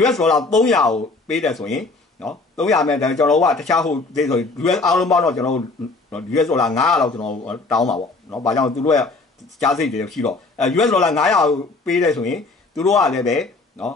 US ဒေါ်လာ300ကိုပေးတယ်ဆိုရင်နော်300မဲ့ကျွန်တော်တို့ကတခြားဟိုဒီဆို US အားလုံးပေါင်းတော့ကျွန်တော်တို့ US ဒေါ်လာ900လောက်ကျွန်တော်တောင်းပါပေါ့နော်ဘာကြောင့်သူတို့ရဲ့ ကြားစိတ်တွေရှိတော့အဲ US ဒေါ်လာ900ပေးတယ်ဆိုရင်သူတို့ကလည်းပဲနော်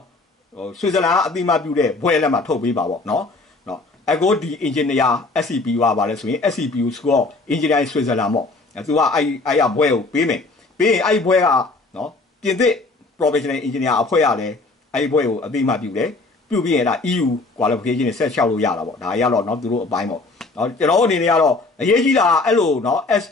ဟိုဆွစ်ဇာလန်ကအတိမပြုတဲ့ဘွဲလက်မှာထုတ်ပေးပါပေါ့နော်နော်အကိုဒီ engineer SCPU ကပါလဲဆိုရင် SCPU score engineer Switzerland ပေါ့သူကအဲ့အဲ့ရဘွဲကိုပေးမယ်ပေးရင်အဲ့ဘွဲကနော်ပြင်သစ် professional engineer အဖွဲ့ရလဲအဲ့ဘွဲကိုအတိမပြုတယ်ပြုပြီးရင်ဒါ EU qualification နဲ့ဆက်လျှောက်လို့ရတာပေါ့ဒါရတော့เนาะသူတို့အပိုင်းပေါ့เนาะကျွန်တော်အနေနဲ့ကတော့အရေးကြီးတာအဲ့လိုเนาะ S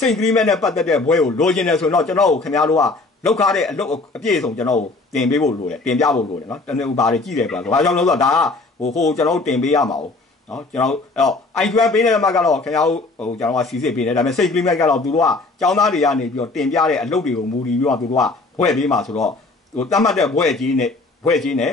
စိတ်ဂရီးမန့်နဲ့ပတ်သက်တဲ့ဘွဲကိုလိုချင်တယ်ဆိုတော့ကျွန်တော်ကိုခင်ဗျားတို့ကလောက်ခတဲ့အလုပ်အပြည့်အစုံကျွန်တော်ကိုတင်ပေးဖို့လိုတယ်တင်ပြဖို့လိုတယ်နော်တနေ့ဘာတွေကြည့်တယ်ကွာဆိုတော့ဘာကြောင့်လဲဆိုတော့ဒါကဟိုဟိုကျွန်တော်တင်ပေးရမှာ哦နော်ကျွန်တော်အဲ့တော့ IQM ပေးတဲ့မှာကတော့ခင်ဗျားတို့ဟိုကျွန်တော်ကစီစစ်ပေးတယ်ဒါပေမဲ့စိတ်ဂရီးမန့်ကတော့သူတို့ကចောင်းသားတွေကနေပြီးတော့တင်ပြတဲ့အလုပ်တွေကိုမူတည်ပြီးတော့သူတို့ကဘွဲပေးမှာဆိုတော့ဟိုတတ်မှတ်တဲ့ဘွဲကြီးနဲ့ဘွဲကြီးနဲ့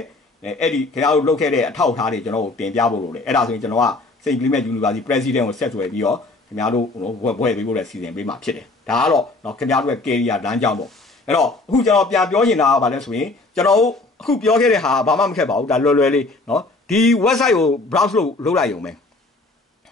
အဲ့ဒီခင်ဗျားတို့လုပ်ခဲ့တဲ့အထောက်အထားတွေကျွန်တော်ကိုတင်ပြဖို့လိုတယ်အဲ့ဒါဆိုရင်ကျွန်တော်ကစိတ်ဂရီးမန့် University President ကိုဆက်သွယ်ပြီးတော့ ခင်ဗျားတို့ဘွဲဘွဲပေးဖို့လည်းစီစဉ်ပေးမှာဖြစ်တယ်ဒါကတော့နော်ခင်ဗျားတို့ရဲ့ career လမ်းကြောင်းပေါ့အဲ့တော့အခုကျွန်တော်ပြန်ပြောနေတာကဘာလဲဆိုရင်ကျွန်တော်အခုပြောခဲ့တဲ့ဟာဘာမှမခက်ပါဘူးဒါလွယ်လွယ်လေးနော်ဒီ website ကို browse လုပ်လုပ်လိုက်ရုံပဲ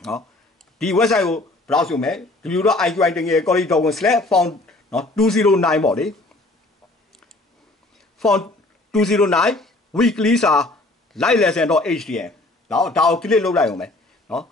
နော်ဒီ website ကို browse လုပ်မယ် www.iqi.college.1/found နော်209ပေါ့လေ found 209 weekly စာ live lesson.htm နော်ဒါကို click လုပ်လိုက်အောင်မယ်နော်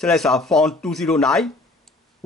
iuitechnicalcollege.com/form209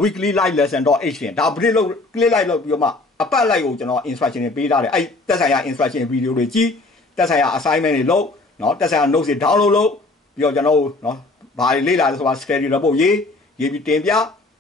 weekly live lesson.htn ဒါ click လုပ် click လိုက်လုပ်ပြီးတော့မှအပတ်လိုက်ကိုကျွန်တော် instruction တွေပေးထားတယ်အဲ့တက်ဆိုင်ရာ instruction video တွေကြည့်တက်ဆိုင်ရာ assignment တွေလုပ်နော်တက်ဆိုင်ရာ notes တွေ download လုပ်ပြီးတော့ကျွန်တော်နော်ဘာတွေလေ့လာလဲဆိုတာ schedule report ရေးရေးပြီးတင်ပြ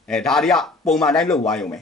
အဲဒါတွေကပုံမှန်တိုင်းလုပ်သွားရုံပဲ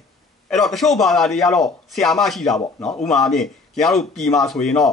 အဲ့တော့တချို့ဘာသာတွေကတော့ဆရာမရှိတာပေါ့နော်ဥမာအပြင်ကျွန်တော်တို့ပြည်မှာဆိုရင်တော့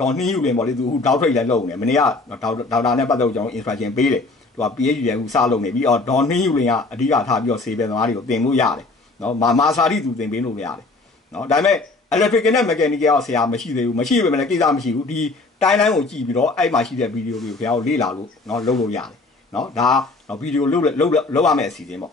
ဒေါ်နှင်းယူလင်ပေါ့လေသူဟို down trade လည်းလုပ်နေမနေ့ကဒေါက်ဒေါက်တာနဲ့ပတ်သက်လို့ကျွန်တော် instruction ပေးတယ် သူက PHU ရန်ကူစလုပ်နေပြီးတော့ဒေါ်နှင်းယူလင်ကအဓိကထားပြီးတော့ဆေးပဲသမားတွေကိုတင်လို့ရတယ်နော်မာမာစာတိသူတင်ပေးလို့ရတယ်နော်ဒါပေမဲ့ electric နဲ့ mechanical ရောဆရာမရှိသေးဘူးမရှိပေမဲ့ကိစ္စမရှိဘူးဒီ timeline ကိုကြည့်ပြီးတော့အဲ့မှာရှိတဲ့ဗီဒီယိုတွေကိုခင်ဗျားတို့လေ့လာလို့နော်လုပ်လို့ရတယ်နော်ဒါတော့ဗီဒီယိုလုပ်လုပ်လုပ်ရမယ့်အစီအစဉ်ပေါ့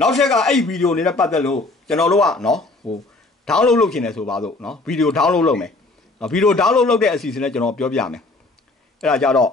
နောက်ချက်ကအဲ့ဗီဒီယိုလေးနဲ့ပတ်သက်လို့ကျွန်တော်တို့ကနော်ဟို download လုပ်ချင်တယ်ဆိုပါစို့နော်ဗီဒီယို download လုပ်မယ်နော်ဗီဒီယို download လုပ်တဲ့အစီအစဉ်နဲ့ကျွန်တော်ပြောပြမယ်အဲ့ဒါကြတော့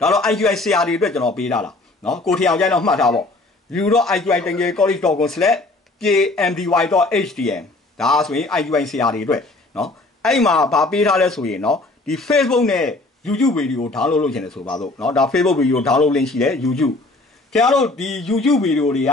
ဒါတော့ IQI ဆရာတွေအတွက်ကျွန်တော်ပေးတာလားเนาะကိုထီအောင်ကျန်းတော့မှတ်ထားပေါ့ view.iqi.college.pmdy.htm ဒါဆိုရင် IQI ဆရာတွေအတွက်เนาะအဲ့မှာဗာပေးထားလဲဆိုရင်เนาะဒီ Facebook နဲ့ YouTube ဗီဒီယို download လုပ်ချင်တယ်ဆိုပါစို့เนาะဒါ Facebook ဗီဒီယို download link ရှိတယ် YouTube ခင်ဗျားတို့ဒီ YouTube ဗီဒီယိုတွေက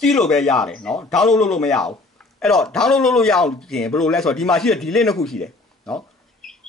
ကြည့်လို့ပဲရတယ်เนาะ download လုပ်လို့မရဘူးအဲ့တော့ download လုပ်လို့ရအောင်ပြင်ဘယ်လိုလဲဆိုတော့ဒီမှာရှိတဲ့ဒီ link တစ်ခုရှိတယ်เนาะ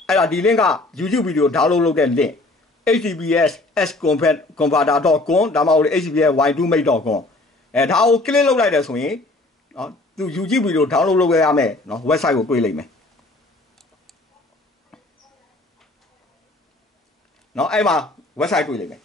အဲ့ဒါဒီ link က YouTube ဗီဒီယို download လုပ်တဲ့ link https sconverter.com ဒါမှမဟုတ် https y2mate.com အဲဒါကို click လုပ်လိုက်တယ်ဆိုရင်နော်သူ YouTube video download လုပ်ရမယ်နော် website ကိုတွေ့လိမ့်မယ်နော်အဲ့မှာ website တွေ့လိမ့်မယ်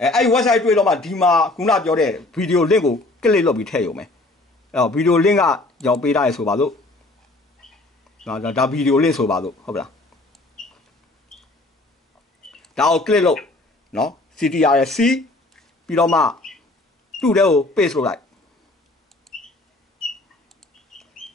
အဲအဲ့ website တွေ့တော့မှဒီမှာခုနပြောတဲ့ video link ကို click လုပ်ပြီးထည့်ရုံပဲအဲ့တော့ video link ကကြောင်ပေးထားရဆိုပါစို့ဒါဒါ video link ဆိုပါစို့ဟုတ်ပလား ဒါကို click လုပ်နော် CTRL C ပြီးတော့မှသူ့တဲ့ကို paste လုပ်လိုက်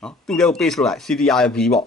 နော်သူ့တဲ့ကို paste လုပ်လိုက် CTRL V ပေါ့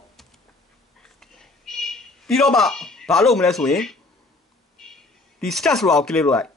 ပြီးတော့မှဘာလုပ်မလဲဆိုရင်ဒီ stats ဆိုတာကို click လုပ်လိုက်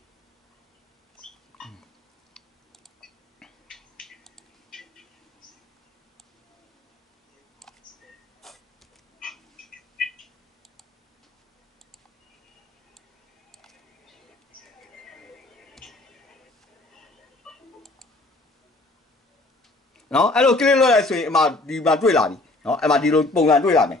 နော်အဲ့လို click လုပ်လိုက်ဆိုရင်အမှဒီမှာတွေ့လာပြီနော်အဲ့မှာဒီလိုပုံစံတွေ့လာမယ်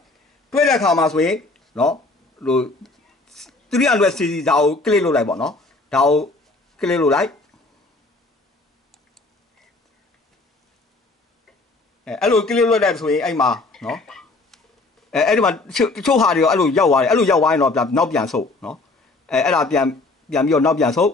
တွေ့တဲ့အခါမှာဆိုရင်နော်ဟို300 cc ဒါကို click လုပ်လိုက်ပေါ့နော်ဒါကို click လုပ်လိုက်အဲအဲ့လို click လုပ်လိုက်ဆိုရင်အဲ့မှာနော်အဲအဲ့ဒီမှာတချို့ဟာတွေရောအဲ့လိုရောက်သွားတယ်အဲ့လိုရောက်သွားရင်တော့ပြန်နောက်ပြန်ဆုပ်နော်အဲအဲ့ဒါပြန်ပြန်ပြီးတော့နောက်ပြန်ဆုပ်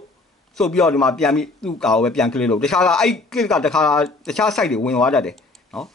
ဆိုပြီးတော့ဒီမှာပြန်ပြီးသူ့ကာကိုပဲပြန် click လုပ်တခြားကအဲ့ click ကတခါတခြား site တွေဝင်သွားတတ်တယ်နော်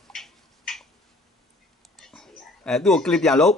အဲသူ့ကို click ပြန်လုပ်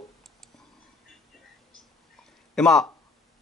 ဒီမှာ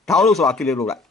download ဆိုတာ click လုပ်လိုက်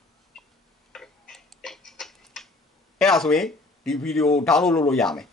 အဲ့ဒါဆိုရင်ဒီဗီဒီယို download လုပ်လို့ရမယ်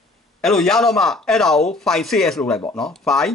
အဲ့လိုရတော့မှအဲ့ဒါကို file cs လုပ်လိုက်ပေါ့နော် file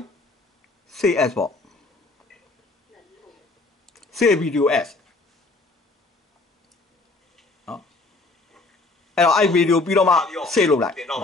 cs ပေါ့ save video s အဲ့တော့အဲ့ဗီဒီယိုပြီးတော့မှဆေးလုပ်လိုက်နော်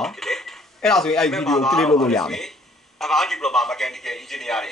အဲ့ဒါဆိုရင်အဲ့ဗီဒီယိုကလစ်လုပ်လို့ရမယ်အကောင်ဒီပလိုမာမကန်တီကယ်အင်ဂျင်နီယာတွေ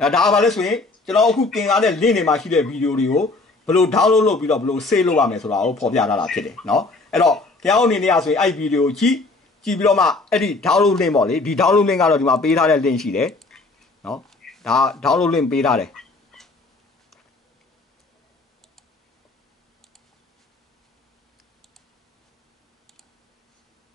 အဲဒါပါလဲဆိုရင်ကျွန်တော်အခုသင်ကားတဲ့ link တွေမှာရှိတဲ့ဗီဒီယိုတွေကိုဘယ်လို download လုပ်ပြီးတော့ဘယ်လို save လုပ်ရမယ်ဆိုတာကိုဖော်ပြထားတာဖြစ်တယ်နော်အဲ့တော့တရားအနေနဲ့ကဆိုရင်အဲ့ဗီဒီယိုကြည့်ကြည့်ပြီးတော့မှအဲ့ဒီ download link ပေါ့လေဒီ download link ကတော့ဒီမှာပေးထားတဲ့ link ရှိတယ်နော်ဒါ download link ပေးထားတယ်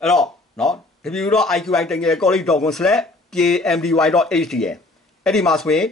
အဲ့တော့เนาะ w.iqi.college.com/pmdy.htm အဲ့ဒီမှာဆိုရင်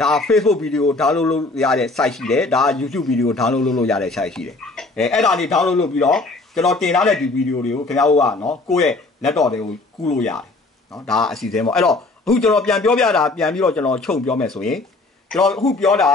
ဒါ Facebook ဗီဒီယို download လုပ်ရတဲ့ site ရှိတယ်ဒါ YouTube ဗီဒီယို download လုပ်လို့ရတဲ့ site ရှိတယ်အဲအဲ့ဒါလေး download လုပ်ပြီးတော့ကျွန်တော်တင်ထားတဲ့ဒီဗီဒီယိုတွေကိုခင်ဗျားတို့ကเนาะကိုယ့်ရဲ့ laptop တွေကိုကူးလို့ရတယ်เนาะဒါအစီအစဉ်ပေါ့အဲ့တော့အခုကျွန်တော်ပြန်ပြောပြတာပြန်ပြီးတော့ကျွန်တော်ခြုံပြောမယ်ဆိုရင်ကျွန်တော်အခုပြောတာ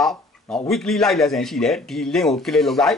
เนาะ weekly live lesson ရှိတယ်ဒီ link ကို click လုပ်လိုက်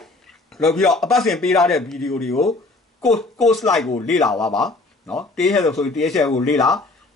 လုပ်ပြီးတော့အပတ်စဉ်ပေးထားတဲ့ဗီဒီယိုတွေကို course course slide ကိုလေ့လာပါပါနော် THS ဆိုရင် THS ကိုလေ့လာ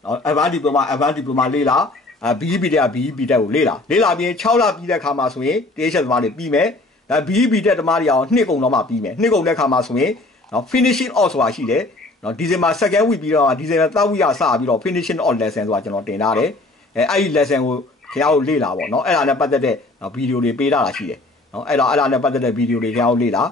နော် Advanced Diploma Advanced Diploma လေ့လာအာ BEP တက် BEP တက်ကိုလေ့လာလေ့လာပြီး6လပြီးတဲ့ခါမှာဆိုရင် THS သမားတွေပြီးမယ်ဒါ BEP တက်သမားတွေအောင်နှစ်ကုန်တော့မှပြီးမယ်နှစ်ကုန်တဲ့ခါမှာဆိုရင်နော် finishing off ဆိုတာရှိတယ်နော်ဒီဇင်ဘာ second week ပြီးတော့ဒီဇင်ဘာ third week ကစပြီးတော့ finishing off lesson ဆိုတာကျွန်တော်တင်ထားတယ်အဲအဲ့ဒီ lesson ကိုခင်ဗျားတို့လေ့လာပေါ့နော်အဲ့ဒါနဲ့ပတ်သက်တဲ့ဗီဒီယိုတွေပေးထားတာရှိတယ်နော်အဲ့ဒါအဲ့ဒါနဲ့ပတ်သက်တဲ့ဗီဒီယိုတွေခင်ဗျားတို့လေ့လာ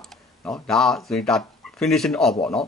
နော်ဒါဆိုရင်ဒါ finishing off ပေါ့နော်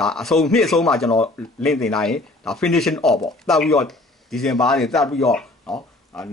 ဒါအဆုံးနှစ်အဆုံးမှာကျွန်တော် link တင်ထားရင်ဒါ finishing off ပေါ့တက်ပြီးတော့ဒီဇင်ဘာနေတက်ပြီးတော့နော်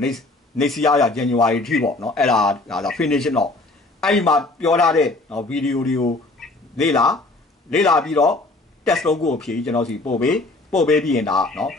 နေနေစီရရ January ထိပေါ့နော်အဲ့ဒါဒါ finishing off အဲ့ဒီမှာပြောထားတဲ့နော်ဗီဒီယိုတွေကိုလေ့လာလေ့လာပြီးတော့ test လုပ်ကိုဖြေကျွန်တော်စီပို့ပေးပို့ပေးပြီးရင်ဒါနော်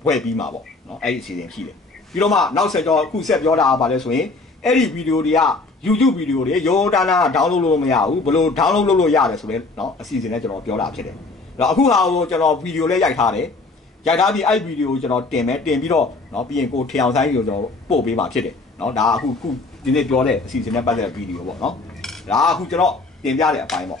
ဝယ်ပြီးမှာပေါ့နော်အဲ့ဒီအစီအစဉ်ရှိတယ်ပြီးတော့မှနောက်ဆက်တော့အခုဆက်ပြောတာကဘာလဲဆိုရင်အဲ့ဒီဗီဒီယိုတွေက YouTube ဗီဒီယိုတွေရိုးတာနာ download လုပ်လို့မရဘူးဘယ်လို download လုပ်လို့ရတယ်ဆိုလဲเนาะအစီအစဉ်နဲ့ကျွန်တော်ပြောတာဖြစ်တယ်။အဲ့တော့အခုဟာကိုကျွန်တော်ဗီဒီယိုလေးရိုက်ထားတယ်။ရိုက်ထားပြီးအဲ့ဗီဒီယိုကိုကျွန်တော်တင်မယ်တင်ပြီးတော့เนาะပြီးရင်ကိုထင်အောင်ဆိုင်ကိုကျွန်တော်ပို့ပေးမှာဖြစ်တယ်။เนาะဒါအခုခုဒီနေ့ပြောတဲ့အစီအစဉ်နဲ့ပတ်သက်တဲ့ဗီဒီယိုပေါ့เนาะ။ဒါအခုကျွန်တော်တင်ပြတဲ့အပိုင်းပေါ့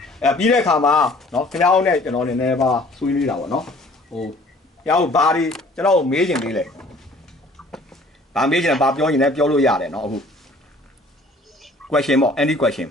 ။အဲပြီးတဲ့အခါမှာเนาะခင်ဗျားတို့နဲ့ကျွန်တော်နည်းနည်းပါဆွေးနွေးတာပေါ့เนาะ။ဟိုခင်ဗျားတို့ဘာတွေကျွန်တော်မေးချင်သေးလဲ။ဘာမေးချင်လဲဘာပြောချင်လဲပြောလို့ရတယ်เนาะအခု question ပေါ့ any question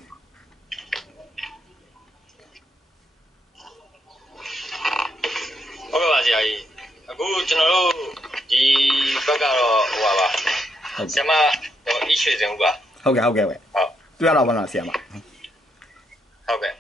ဟုတ်ကဲ့ပါဆရာကြီးအခုကျွန်တော်တို့ဒီဘက်ကတော့ဟိုပါပါဟုတ်ဆရာမဟို issue စင်ဦးပါဟုတ်ကဲ့ဟုတ်ကဲ့ပဲဟုတ်တွေ့ရတော့ဘာလားဆရာမဟုတ်ကဲ့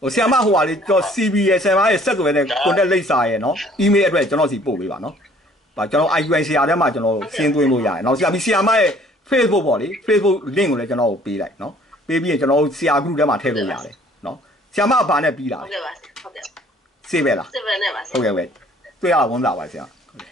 ဟိုဆရာမဟိုဟာလေးကျွန်တော် CB ရဲ့ဆရာမရဲ့ဆက်သွယ်တဲ့ contact လိပ်စာရဲ့နော် email အတွက်ကျွန်တော်စီပို့ပေးပါနော်။ဘာကျွန်တော် IUI ဆရာထဲမှာကျွန်တော်စင်းသွင်းလို့ရတယ်။နောက်ဆရာမဆရာမရဲ့ Facebook ပေါ့လေ Facebook link ကိုလည်းကျွန်တော်ကိုပေးလိုက်နော်။ပေးပြီးရင်ကျွန်တော်ဆရာ group ထဲမှာထည့်လို့ရတယ်နော်။ဆရာမကဘာနဲ့ပြီးတာဟုတ်လဲကဲ့ပါဟုတ်ကဲ့။စေးပဲလားစစ်ဘက်နဲ့ပါ။ဟုတ်ကဲ့ပဲ။တွေ့ရတာဝန်တာပါဆရာ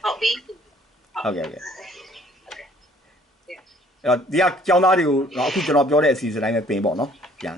ဟုတ်ပြီ။ဟုတ်ကဲ့ဟုတ်ကဲ့။အဲ့တော့ဒီကကျောင်းသားတွေကိုတော့အခုကျွန်တော်ပြောတဲ့အစီအစဉ်တိုင်းနဲ့တင်ပေါ့နော်။ပြန်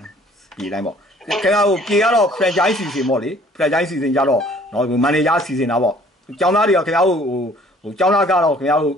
ပြည်တိုင်းပေါ့။ခင်ဗျားတို့ပြေကတော့ franchise စီစဉ်ပေါ့လေ franchise စီစဉ်ကြတော့နော်မန်နေဂျာစီစဉ်တာပေါ့။ကျောင်းသားတွေကခင်ဗျားတို့ဟိုဟိုကျောင်းသားကတော့ခင်ဗျားတို့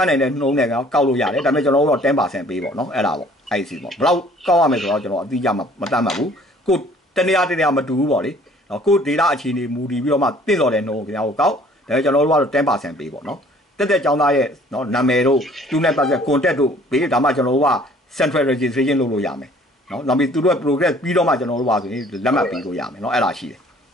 တတ်နိုင်တဲ့နှုံးနဲ့ကောက်လို့ရတယ်။ဒါပေမဲ့ကျွန်တော်တို့တော့10%ပေးပေါ့နော်။အဲ့ဒါပေါ့။အဲ့ဒီစီပေါ့။ဘယ်လောက်ကောက်ရမယ်ဆိုတော့ကျွန်တော်အတိအကျမမတတ်မှတ်ဘူး။ကိုတနေရာတနေရာမတူဘူးပေါ့လေ။နော်ကို data အခြေအနေမူတည်ပြီးတော့မှတင့်တော်တဲ့နှုံးကိုခင်ဗျားတို့ကောက်။ဒါပေမဲ့ကျွန်တော်တို့ကတော့10%ပေးပေါ့နော်။တက်တဲ့ကျောင်းသားရဲ့နော်နာမည်တို့သူနဲ့ပတ်သက် contact တို့ဘေးဒါမှကျွန်တော်တို့က central registration လုပ်လို့ရမယ်နော်နောက်ပြီးသူတို့ရဲ့ progress ပြီးတော့မှကျွန်တော်တို့ပါဆိုရင်လက်မှတ်ပေးလို့ရမယ်နော်အဲ့ဒါရှိတယ်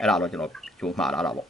အဲ့ဒါတော့ကျွန်တော်ဂျုံမှားလာတာပေါ့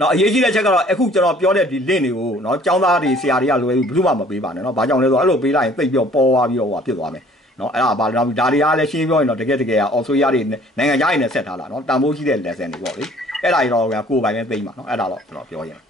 နော်အရေးကြီးတဲ့ချက်ကတော့အခုကျွန်တော်ပြောတဲ့ဒီ link တွေကိုနော်ကျောင်းသားတွေဆရာတွေကလွယ်ဘူးဘယ်သူမှမပေးပါနဲ့နော်ဘာကြောင့်လဲဆိုတော့အဲ့လိုပေးလိုက်ရင်သိပ်ပြီးတော့ပေါ်သွားပြီးတော့ဟိုဖြစ်သွားမယ်နော်အဲ့ဒါဘာလဲနောက်ပြီးဒါတွေကလည်းရှင်းပြောရင်တော့တကယ်တကယ်အော်ဆိုရတွေနိုင်ငံခြားတွေနဲ့ဆက်ထားတာနော်တန်ဖိုးရှိတဲ့ lesson တွေပေါ့လေအဲ့ဒါတွေတော့ကိုယ်ပိုင်နဲ့သိမ့်ပါနော်အဲ့ဒါတော့ကျွန်တော်ပြောရင်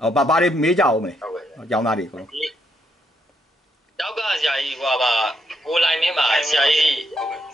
ဟောဘာဘာတွေမေးကြအောင်မလဲဟုတ်ကဲ့နော်ကျောင်းသားတွေကတော့ဒီနောက်ကဆရာကြီးဟိုပါကိုလိုင်းမင်းပါဆရာကြီး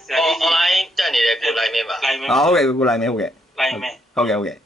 ဆရာကြီး online တက်နေတဲ့ကိုလိုင်းမင်းပါလိုင်းမဲဟာဟုတ်ကဲ့ကိုလိုက်မယ်ဟုတ်ကဲ့လိုင်းမဲဟုတ်ကဲ့ဟုတ်ကဲ့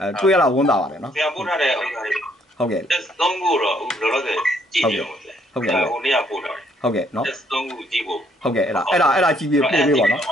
အဲတွေ့ရတာဝန်တာပါတယ်နော်ဆရာပို့ထားတဲ့ဥစ္စာတွေဟုတ်ကဲ့ test 3ခုတော့လောလောဆယ်ကြည့်ကြည့်အောင်ဆရာဟုတ်ကဲ့ဟိုနေ့ကပို့ထားတယ်ဟုတ်ကဲ့နော် test 3ခုကြည့်ဖို့ဟုတ်ကဲ့အဲ့ဒါအဲ့ဒါအဲ့ဒါကြည့်ပြီးပို့ပေးပါနော်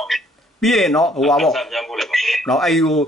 ပြီးရင်နော်ဟိုပါပေါ့ဆရာပြန်ပို့လိုက်ပါနော်အဲ့ဒီဟို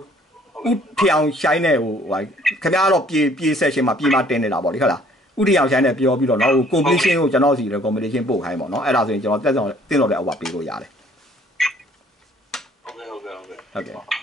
ဥထျောင်ရှိုင်းတဲ့ဟိုဟိုခင်ဗျားတော့ပြေပြေ section မှာပြေမတင်နေတာပေါ့လေဟုတ်လားဥထျောင်ရှိုင်းတဲ့ပြောပြီးတော့နော်ဟို competition ကိုကျွန်တော်စီလည်း competition ပို့ခိုင်းပေါ့နော်အဲ့ဒါဆိုရင်ကျွန်တော်တက်ဆောင်တင်းတော်တဲ့အဝပေးလို့ရတယ်ဟုတ်ကဲ့ဟုတ်ကဲ့ဟုတ်ကဲ့ဟုတ်ကဲ့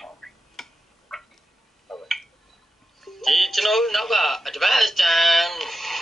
ဒီကျွန်တော်တို့နောက်က advanced stand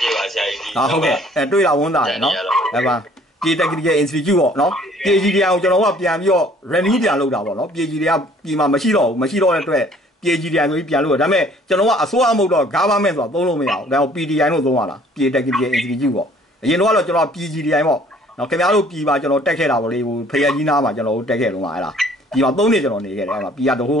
ဒီပါဆရာကြီးဟာဟုတ်ကဲ့အဲတွေ့တာဝန်တာတယ်နော်အဲ့ပါပြေ technical institute ပေါ့နော်ပြေ GDI ကိုကျွန်တော်ကပြန်ပြီးတော့ renew ပြန်လုပ်တာပေါ့နော်ပြေ GDI ကပြည်မှာမရှိတော့ဘူးမရှိတော့တဲ့အတွက်ပြေ GDI မျိုးပြန်လုပ်ရဒါပေမဲ့ကျွန်တော်ကအစိုးရမဟုတ်တော့ government ဆိုတာသုံးလို့မရဘူးဒါတော့ PDI လို့သုံးရတာပြေ technical institute ပေါ့အရင်တော့ကတော့ကျွန်တော် PGDI ပေါ့နော်ခင်ဗျားတို့ပြည်ပါကျွန်တော်တက်ခဲ့တာပေါ့လေဟိုဖရကြီးနားမှာကျွန်တော်တို့တက်ခဲ့လုံးကအဲ့ဒါပြည်မှာ၃နှစ်ကျွန်တော်နေခဲ့တယ်အဲ့မှာပြည်ကတဟိုး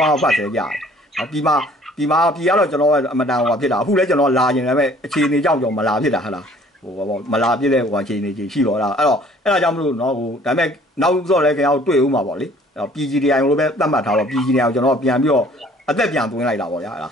ဟောင်းပတ်ဆဲကြတယ်နော်ပြည်မှာပြ ည်မှာပြည်ကတော့ကျွန်တော်ကအမတန်ဟိုဖြစ်တာအခုလည်းကျွန်တော်လာကျင်တယ်ပဲအခြေအနေကြောင့်ကျွန်တော်မလာဖြစ်တာဟဟလားဟိုဘောမလာပြည့်တဲ့ဟိုအခြေအနေကြီးရှိတော့အဲ့တော့အဲ့ဒါကြောင့်မလို့နော်ဟိုဒါပေမဲ့နောက်ဆိုတော့လည်းခင်ဗျားတို့တွေ့ဦးမှာပေါ့လေအဲ့တော့ PGDI လို့ပဲသတ်မှတ်ထားတော့ PGDI ကိုကျွန်တော်ပြန်ပြီးတော့အသက်ပြန်သွင်းလိုက်တာပေါ့ဗျာအဲ့ဒါ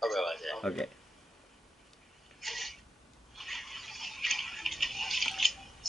ဟုတ်ကဲ့ပါဆရာဟုတ်ကဲ့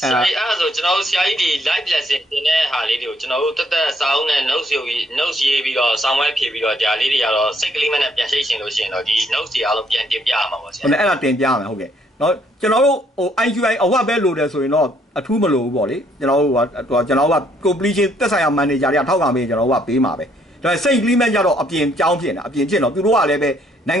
ဆရာကြီးအဲ့ဒါဆိုကျွန်တော်တို့ဆရာကြီးဒီ live lesson တင်တဲ့ဟာလေးတွေကိုကျွန်တော်တို့တက်တက်စာအုပ်နဲ့ notes ယူပြီး notes ရေးပြီးတော့ဆောင်းဝဲဖြည့်ပြီးတော့ဒါလေးတွေကတော့စိတ်ကလေးမနဲ့ပြန်ရှိတ်ရှင်လို့ရှိရင်တော့ဒီ notes တွေအားလုံးပြန်တင်ပြရမှာပါဆရာဟိုနဲ့အဲ့ဒါတင်ပြရမယ်ဟုတ်ကဲ့နော်ကျွန်တော်တို့ဟို IQI အဝတ်ပဲလိုတယ်ဆိုရင်တော့အထူးမလိုဘူးပေါ့လေကျွန်တော်တို့ကကျွန်တော်က completion တက်ဆိုင်ရာ manager တွေကထောက်ခံပေးကျွန်တော်တို့ကပေးမှာပဲဒါပေမဲ့ Saint Clement ကြတော့အပြင်ကြောင်းဖြစ်နေတာအပြင်ဖြစ်တော့သူတို့ကလည်းပဲနိုင်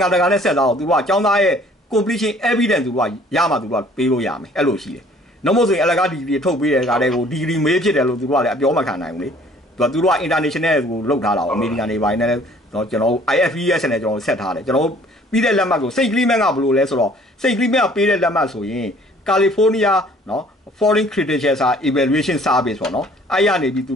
ငံတကာနဲ့ဆက်တော့သူတို့ကကျောင်းသားရဲ့ completion evidence သူတို့ကရမှသူတို့ကပေးလို့ရမယ်အဲ့လိုရှိတယ်။ နောက်မို့ဆိုရင်အလကားဒီဂရီထုတ်ပေးတဲ့ကားတွေကိုဒီဂရီမေးဖြစ်တယ်လို့သူတို့ကလည်းအပြောမခံနိုင်ဘူးလေ။သူကသူတို့က international ကိုလောက်ထားတာအမေရိကန်တွေပိုင်းနဲ့တော့ကျွန်တော် IFES နဲ့ကျွန်တော်ဆက်ထားတယ်ကျွန်တော်ပြီးတဲ့လက်မှတ်ကိုစိတ်ကလီမက်ကဘယ်လိုလဲဆိုတော့စိတ်ကလီမက်ကပေးတဲ့လက်မှတ်ဆိုရင် California နော် Foreign Credentials Evaluation Service ပေါ့နော်အဲ့ရနေပြီးသူ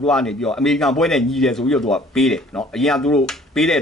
တို့ကနေပြီးတော့အမေရိကန်ဘွဲနဲ့ညီတယ်ဆိုပြီးတော့သူကပေးတယ်နော်အရင်ကသူတို့ပေးတဲ့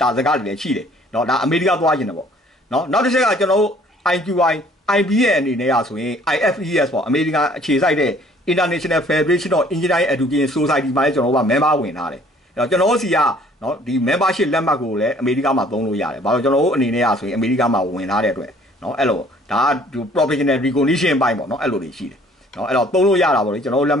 တာစကားတွေလည်းရှိတယ်နော်ဒါအမေရိကသွားကျင်တယ်ပေါ့နော်နောက်တစ်ချက်ကကျွန်တော်တို့ IQI IB ရဲ့အနေနဲ့ရဆိုရင် IFES ပေါ့အမေရိကန်အခြေစိုက်တဲ့ International Federation of Engineering Education Society မှာလည်းကျွန်တော်တို့က member ဝင်ထားတယ်အဲ့တော့ကျွန်တော်တို့စီကနော်ဒီ membership လက်မှတ်ကိုလည်းအမေရိကမှာသုံးလို့ရတယ်ဘာလို့ကျွန်တော်တို့အနေနဲ့ရဆိုရင်အမေရိကမှာဝင်ထားတဲ့အတွက်နော်အဲ့လိုဒါကဒီ professional recognition ပိုင်းပေါ့နော်အဲ့လိုတွေရှိတယ်နော်အဲ့တော့သုံးလို့ရတာပေါ့လေကျွန်တော်တို့လက်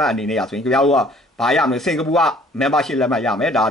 မှတ်အနေနဲ့ရဆိုရင်ကြပြောတို့ကဘာရမလဲစင်ကာပူက membership လက်မှတ်ရမယ်ဒါ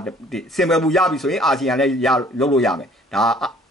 စင်ကာပူရပြီဆိုရင်အာဆီယံလည်းရလုပ်လို့ရမယ်ဒါ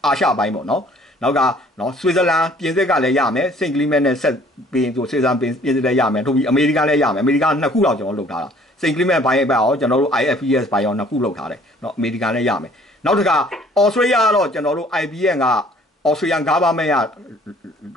အာရှပိုင်းပေါ့နော် နောက်ကနော်ဆွစ်ဇာလန်ပြင်သစ်ကလည်းရမယ်စိန့်ကလီမက်နဲ့ဆက်ပင်ဆိုဆွစ်ဇာလန်ပြင်သစ်လည်းရမယ်ထို့ပြီးအမေရိကလည်းရမယ်အမေရိကနှစ်ခုတော့ကျွန်တော်လုပ်ထားတာစိန့်ကလီမက်ဘိုင်းဘက်ရောကျွန်တော်တို့ IFPS ဘိုင်းရောနှစ်ခုလုပ်ထားတယ်နော်အမေရိကန်လည်းရမယ်နောက်တစ်ခါဩစတြေးလျကတော့ကျွန်တော်တို့ IBN က Australian government က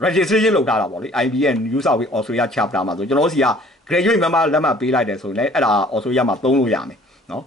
registration လုပ်ထားတာပေါ့လေ IBN New South Wales Australia chapter မှာဆိုကျွန်တော်စီက graduate member လက်မှတ်ပေးလိုက်တယ်ဆိုရင်လည်းအဲ့ဒါ Australia မှာသုံးလို့ရမယ်နော်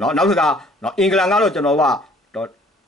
နော်နောက်တစ်ခါနော်အင်္ဂလန်ကတော့ကျွန်တော်က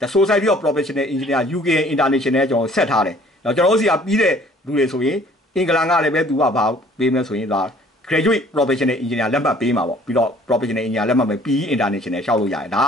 the society of professional engineer UK international ကျွန်တော်ဆက်ထားတယ်เนาะကျွန်တော်တို့စီကပြီးတဲ့လူတွေဆိုရင်အင်္ဂလန်ကလည်းပဲသူကဘာပေးမလဲဆိုရင်ဒါ graduate professional engineer လက်မှတ်ပေးမှာပေါ့ပြီးတော့ professional engineer လက်မှတ်ပဲ PE international ရှောက်လို့ရတယ်ဒါ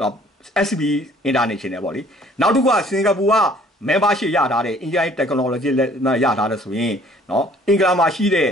က SCB international ပေါ့လေနောက်တစ်ခုကစင်ကာပူက membership ရထားတဲ့ engineering technology လက်မှတ်ရထားတဲ့ဆိုရင်เนาะအင်္ဂလန်မှာရှိတဲ့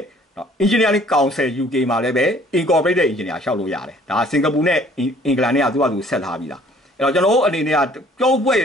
engineering council UK မှာလည်းပဲ incorporated engineer ရှောက်လို့ရတယ်ဒါစင်ကာပူနဲ့အင်္ဂလန်နဲ့ကသူကသူဆက်ထားပြီးသား အဲ့တော့ကျွန်တော်တို့အနေနဲ့ကကြောပွဲ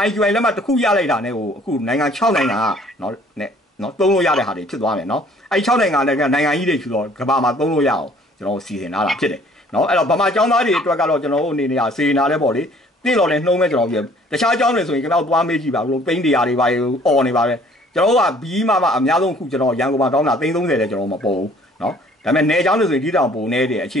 IQI လက်မှတ်တစ်ခုရလိုက်တာနဲ့ဟိုအခုနိုင်ငံ6နိုင်ငံကနော်နဲ့နော်သုံးလို့ရတဲ့ဟာတွေဖြစ်သွားမယ်နော်အဲ့6နိုင်ငံလည်းနိုင်ငံကြီးတွေယူတော့ကမ္ဘာမှာသုံးလို့ရအောင်ကျွန်တော်စီစဉ်ထားတာဖြစ်တယ်နော်အဲ့တော့ဗမာကျောင်းသားတွေအတွက်ကတော့ကျွန်တော်တို့အနေနဲ့စေနာလဲပေါ့လေတိတော်လည်းနှုံးမဲ့ကျွန်တော်ပြတခြားကျောင်းတွေဆိုရင်ကျွန်တော်သွားမေးကြည့်ပါဘူးလို့ပိန်းတရားတွေပါအော်နေပါပဲကျွန်တော်ကဘီးမမအများဆုံးအခုကျွန်တော်ရန်ကုန်မှာတောင်းတာ330လဲကျွန်တော်မပေါ်ဘူးနော်ဒါပေမဲ့နယ်ကျောင်းတွေဆိုရင်ဒီတောင်ပုံနေတယ်အခြေ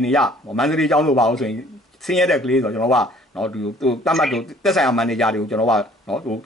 အနေရမန္တလေးကျောင်းလိုပါအောင်ဆိုရင်ဆင်းရဲတဲ့ကလေးဆိုတော့ကျွန်တော်က နော်ဒီသူတတ်မှတ်သူတက်ဆိုင်အောင်မန်နေဂျာတွေကိုကျွန်တော်ကနော်ဟို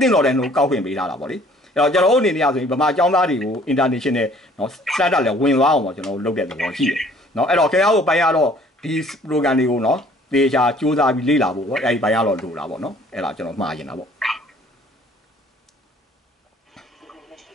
တင့်တော်တယ်လို့ကောက်ခွင့်ပေးထားတာပေါ့လေအဲ့တော့ကျွန်တော်တို့အနေနဲ့ဆိုရင်ဗမာအကြောင်းသားတွေကို international နော် startup လည်းဝင်သွားအောင်ပေါ့ကျွန်တော်တို့လုပ်တဲ့သဘောရှိတယ်နော်အဲ့တော့ခင်ဗျားတို့ပိုင်းရတော့ဒီ program တွေကိုနော်တေချာစူးစမ်းပြီးလေ့လာဖို့ပေါ့အဲ့ဒီပိုင်းရတော့လိုတာပေါ့နော်အဲ့ဒါကျွန်တော်မှားရင်တာပေါ့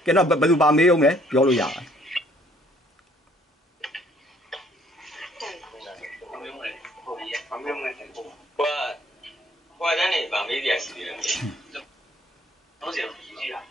ကျွန်တော်ဘယ်လိုပါမေးအောင်လဲပြောလို့ရပါတယ် ဟိုကတန်းနေဗာမေးပြရှိတယ်လေတော့စီကြီးကြီးလား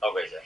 ဟုတ်ကဲ့ဆရာ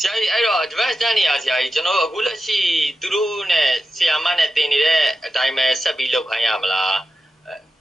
ဆရာကြီးအဲ့တော့ advance တန်းနေရဆရာကြီးကျွန်တော်အခုလက်ရှိသူတို့နဲ့ဆရာမနဲ့တင်နေတဲ့အတိုင်းပဲဆက်ပြီးလုပ်ခိုင်းရမလား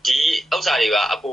ဒီဥစ္စာတွေပါအပူ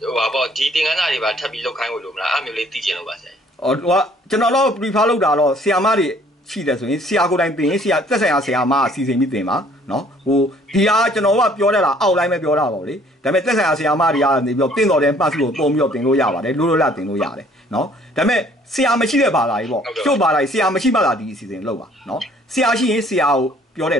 ဟိုပါပေါ့ဒီသင်ခန်းစာတွေပါထပ်ပြီးလုပ်ခိုင်းဖို့လိုမလားအဲ့မျိုးလေးသိချင်လို့ပါဆရာအော်ဟိုကကျွန်တော်တို့ prefer လုပ်တာတော့ဆီယာမတွေရှိတယ်ဆိုရင်ဆီယာကိုယ်တိုင်တင်ရင်ဆီယာသက်ဆိုင်ရာဆီယာမအစီအစဉ်ပြီးတင်ပါ နော်ဟိုဒီဟာကျွန်တော်ကပြောတတ်တာအောက်လိုင်းပဲပြောတာပါလေဒါပေမဲ့သက်ဆိုင်ရာဆီယာမတွေကနေပြီးတော့တင်တော်တဲ့ပတ်စုကိုပုံပြီးတော့တင်လို့ရပါတယ်လို့လို့လတင်လို့ရတယ်နော်ဒါပေမဲ့ဆီယာမရှိတဲ့ဘာသာကြီးပေါ့ကျုပ်ဘာသာကြီးဆီယာမရှိမှသာဒီအစီအစဉ်လုပ်ပါနော်ဆီယာရှိရင်ဆီယာကိုပြောတဲ့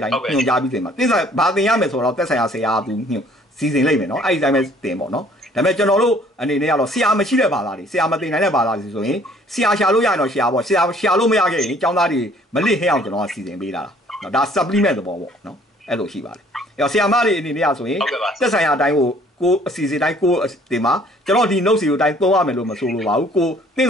အတိုင်းညွှန်ကြားပြီးတင်ပါတင်ဆိုင်ဘာတင်ရမယ်ဆိုတော့သက်ဆိုင်ရာဆီယာကသူညွှန်စီစဉ်လိုက်မယ်နော်အဲ့ဒီတိုင်းပဲတင်ပေါ့နော်ဒါပေမဲ့ကျွန်တော်တို့အနေနဲ့ကတော့ဆရာမရှိတဲ့ဘာသာတွေဆရာမသိနိုင်တဲ့ဘာသာတွေဆိုရင်ဆရာရှာလို့ရရင်တော့ဆရာပေါ့ဆရာရှာလို့မရခဲ့ရင်ကျောင်းသားတွေမလစ်ဟဲအောင်ကျွန်တော်ကစီစဉ်ပေးတာလားနော်ဒါ supplement သဘောပေါ့နော် အဲ့လိုရှိပါတယ်အဲ့တော့ဆရာမတွေအနေနဲ့ကဆိုရင်သက်ဆိုင်ရာအတိုင်းကိုကိုအစီအစဉ်တိုင်းကိုဒီမှာကျွန်တော်ဒီ note စီကိုတိုင်းသုံးရမယ်လို့မဆိုလိုပါဘူးကိုတင့်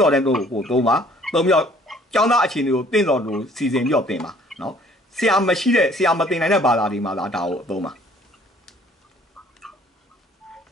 တော်တဲ့ note ကိုကိုသုံးပါသုံးပြီးတော့ကျောင်းသားအခြေအနေကိုတင့်တော်လို့စီစဉ်ပြီးတော့တင်ပါနော်ဆရာမရှိတဲ့ဆရာမတင်နိုင်တဲ့ဘာသာတွေမှာဒါဒါကိုအသုံးပါ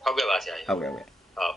ဟုတ်ကဲ့ပါဆရာကြီးဟုတ်ကဲ့ဟုတ်ကဲ့ဟုတ်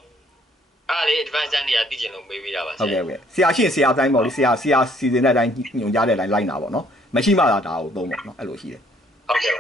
အဲ့လေ advance တန်းနေရသိချင်လို့မေးပေးတာပါဆဟုတ်ရာကဲ့ဟုတ်ကဲ့ဆရာရှိရင်ဆရာတိုင်းပေါ့လေဆရာဆရာစီစဉ်တဲ့အတိုင်းညွှန်ကြားတဲ့အတိုင်းလိုက်နာပေါ့နော်မရှိမှသာဒါကိုသုံးပေါ့နော်အဲ့လိုရှိတယ် ဟုတ်ကဲ့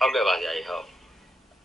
ဟုတ်ကဲ့ပါဆရာကြီးဟုတ်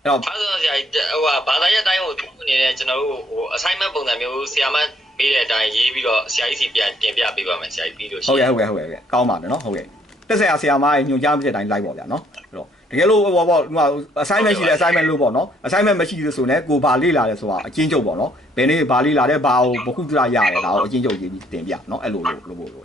အဲ့တော့ဘာသာဆရာကြီးဟိုဘာသာရဲ့အတိုင်းကိုသူအနေနဲ့ကျွန်တော်တို့ဟို assignment ပုံစံမျိုးဆရာမပေးတဲ့အတိုင်းရေးပြီးတော့ဆရာကြီးစီပြန်တင်ပြပေးပါမယ်ဆရာကြီးပြီးလို့ရှိရင်ဟုတ်ကဲ့ဟုတ်ကဲ့ဟုတ်ကဲ့ကောင်းပါမယ်နော်ဟုတ်ကဲ့တက်ဆရာဆရာမရဲ့ညွှန်ကြားချက်အတိုင်းလိုက်ပါဗျာနော်အဲ့တော့တကယ်လို့ဘောဘောဒီမှာ assignment ရှိတယ် assignment လို့ပေါ့နော် assignment မရှိဘူးဆိုတော့ကိုဘာလေ့လာလဲဆိုတာအချင်းချုပ်ပေါ့နော်ဘယ်နေ့ဘာလေ့လာလဲဘာကိုဘခုကြရရတယ်ဒါကိုအချင်းချုပ်ရေးပြီးတင်ပြနော်အဲ့လိုလိုလို့ပို့လို့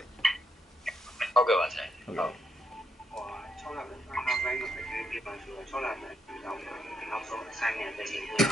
ဟုတ်ကဲ့ပါဆရာဟုတ် 看看这些问题。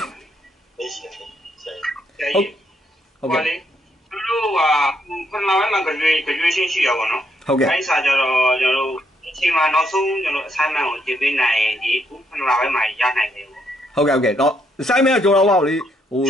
没写，没写。ဟုတ်ကဲ့သူတို့ကပထမပိုင်းမှာကြွေကြွေရှင်းရှိရပါတော့ဟုတ်ကဲ့အဲဒီစာကြတော့ကျွန်တော်တို့အချိန်မှာနောက်ဆုံးကျွန်တော် assignment ကိုတင်ပေးနိုင်ရင်ဒီခုပထမပိုင်းမှာရနိုင်တယ်ပေါ့ဟုတ်ကဲ့ဟုတ်ကဲ့တော့ assignment ကကျွန်တော်တို့လေဟို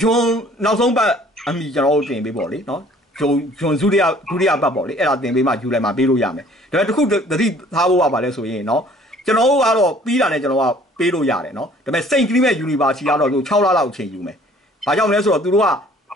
ဂျွန်နောက်ဆုံးပတ်အမိကျွန်တော်တို့တင်ပေးပေါ့လေနော်ဂျွန်ဂျွန်စုတရဒုတိယပတ်ပေါ့လေအဲ့ဒါတင်ပေးမှယူလိုက်မှပေးလို့ရမယ်ဒါပေမဲ့တခုတတိထားဖို့ပါပါလဲဆိုရင်နော် ကျွန်တော်တို့ကတော့ပြီးတာနဲ့ကျွန်တော်ကပေးလို့ရတယ်နော်ဒါပေမဲ့စိန်ကရီးမဲ့ University ကတော့သူ6လလောက်အချိန်ယူမယ်ဘာကြောင့်လဲဆိုတော့သူတို့က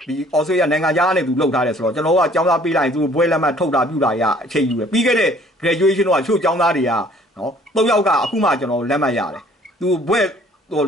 ဒီဩစတြေးလျနိုင်ငံသားနဲ့သူလှုပ်ထားတယ်ဆိုတော့ကျွန်တော်ကចောင်းသားပေးလိုက်ရင်သူတို့ဘွဲလက်မှတ်ထုတ်တာပြုတာရအချိန်ယူတယ်ပြီးခဲ့တဲ့ graduation တော့ချို့ចောင်းသားတွေကနော်၃ယောက်ကအခုမှကျွန်တော်လက်မှတ်ရတယ်သူဘွဲဟို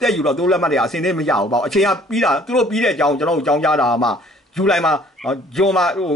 တက်ယူတော့သူလက်မှတ်တွေအဆင်သင့်မရဘူးပေါ့အချိန်ကပြီးတာသူတို့ပြီးတဲ့အကြောင်းကျွန်တော်တို့ចောင်းကြားတာမှဇူလိုင်မှာနော်ဂျွန်မှာဟို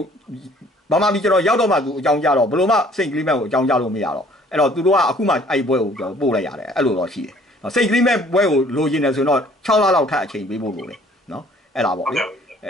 ဘာမှပြီးကျွန်တော်ရောက်တော့မှသူအကြောင်းကြားတော့ဘယ်လိုမှစိတ်ကလေးမဲ့ကိုအကြောင်းကြားလို့မရတော့ အဲ့တော့သူတို့ကအခုမှအဲ့ဒီပွဲကိုပို့လိုက်ရတယ်အဲ့လိုတော့ရှိတယ်နော်စိတ်ကလေးမဲ့ပွဲကိုလိုချင်တယ်ဆိုတော့6လလောက်ထပ်အချိန်ပေးဖို့လိုတယ်နော်အဲ့ဒါပေါ့လေ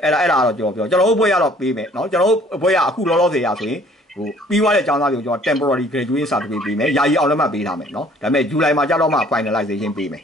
အဲ့ဒါအဲ့ဒါတော့ကျွန်တော်ပြောကျွန်တော်တို့ဘွဲရတော့ပေးမယ်နော်ကျွန်တော်တို့ဘွဲရအခုလောလောဆယ်ရဆိုရင်ဟိုပြီးသွားတဲ့အကြောင်းသားတွေကိုကျွန်တော် temporary graduate certificate ပေးမယ်ယာယီအောင်လက်မှတ်ပေးထားမယ်နော်ဒါပေမဲ့ July မှာကြာတော့မှ finalization ပေးမယ်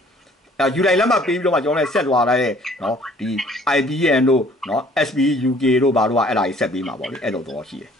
အဲ July လက်မှတ်ပေးပြီးတော့မှကျွန်တော်လည်းဆက်သွားလိုက်တဲ့နော်ဒီ IBN တို့နော် SBUK တို့ဘာတို့ကအဲ့ဒါကြီးဆက်ပေးမှာပေါ့လေအဲ့လိုတော့ရှိတယ်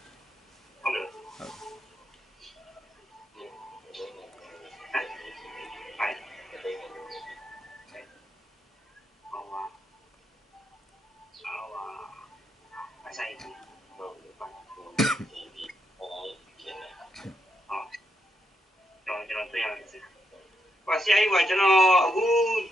ပါဆရာကြီးကကျွန်တော်အခု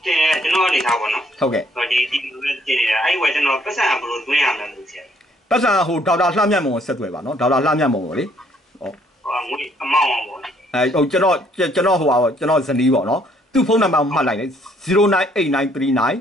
တင်ကျွန်တော်အနေထားပေါ့နော်ဟုတ်ကဲ့ဒီဒီလိုနဲ့တင်နေတာအဲ့ဒီကကျွန်တော်ပတ်စံဘယ်လိုတွင်းရမလဲလို့ဆရာပတ်စံဟိုဒေါက်တာလှမြတ်မုံဆက်သွယ်ပါနော်ဒေါက်တာလှမြတ်မုံပေါ့လေဟုတ်ငွေအမောင်းအောင်ပေါ့အဲဟိုကျွန်တော်ကျွန်တော်ဟိုပါပေါ့ကျွန်တော်ဇနီးပေါ့နော်သူ့ဖုန်းနံပါတ်မှတ်လိုက်လေ098939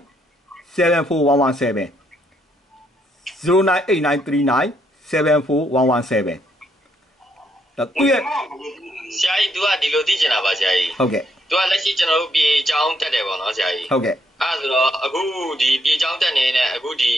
74117 098939 74117ဒါသူ့ရဲ့ဆရာကြီး तू ကဒီလိုသိချင်တာပါဆရာကြီးဟုတ်ကဲ့ သူကလက်ရှိကျွန်တော်တို့ပြေချောင်းတက်တယ်ပေါ့နော်ဆရာကြီးဟုတ်ကဲ့အဲ့ဆိုတော့အခုဒီပြေချောင်းတက်နေတဲ့အခုဒီ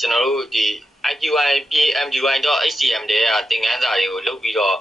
ကျွန်တော်တို့ဒီ IQI PMDY.HCM တွေကသင်ခန်းစာတွေကိုလုပ်ပြီးတော့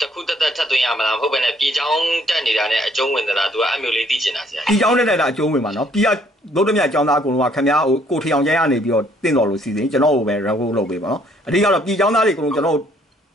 တခုတက်တက်ထပ်သွင်းရမလားမဟုတ်ဘဲနဲ့ပြေချောင်းတက်နေတာနဲ့အကျုံးဝင်သလားသူကအမျိုးလေးသိချင်တာဆရာပြေချောင်းတက်နေတာအကျုံးဝင်ပါနော်ပြေကဒုတိယအကြောင်းသားအကုန်လုံးကခင်ဗျားဟိုကိုထီအောင်ကျန်းရနေပြီးတော့တင့်တော်လို့စီစဉ်ကျွန်တော်ကိုပဲ record လုပ်ပေးပါနော်အတိအကျတော့ပြေချောင်းသားတွေအကုန်လုံးကျွန်တော်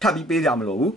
ထပ်ပြီးပေးကြမလို့ဘူး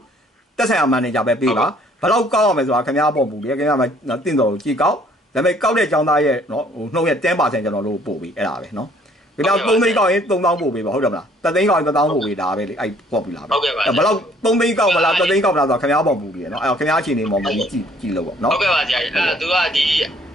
တက်ဆိုင်ရာမန်နေဂျာပဲပေးပါ ဘယ်လောက်ကောက်ရမယ်ဆိုတာခင်ဗျားပေါ်မူလေခင်ဗျားမှာတင့်တော်ကိုကြည့်ကောက်ဒါပေမဲ့ကောက်တဲ့ចောင်းသားရဲ့နော်ဟိုနှုတ်ရဲ့10%ကျွန်တော်တို့ပို့ပြီးအဲ့ဒါပဲနော်ဒီလောက်3သိန်းကောက်ရင်3000ပို့ပေးပါဟုတ်တယ်မလား3သိန်းကောက်ရင်3000ပို့ပေးဒါပဲလေအဲ့ပေါ့ပြီလားဟုတ်ကဲ့ပါဘယ်လောက်3သိန်းကောက်မလား3သိန်းကောက်မလားဆိုတော့ခင်ဗျားပေါ်မူလေနော်အဲ့တော့ခင်ဗျားအချိန်နေပေါ်မူကြည့်ကြည့်လို့ပေါ့နော်ဟုတ်ကဲ့ပါဆရာကြီးအဲ့ဒါသူကဒီ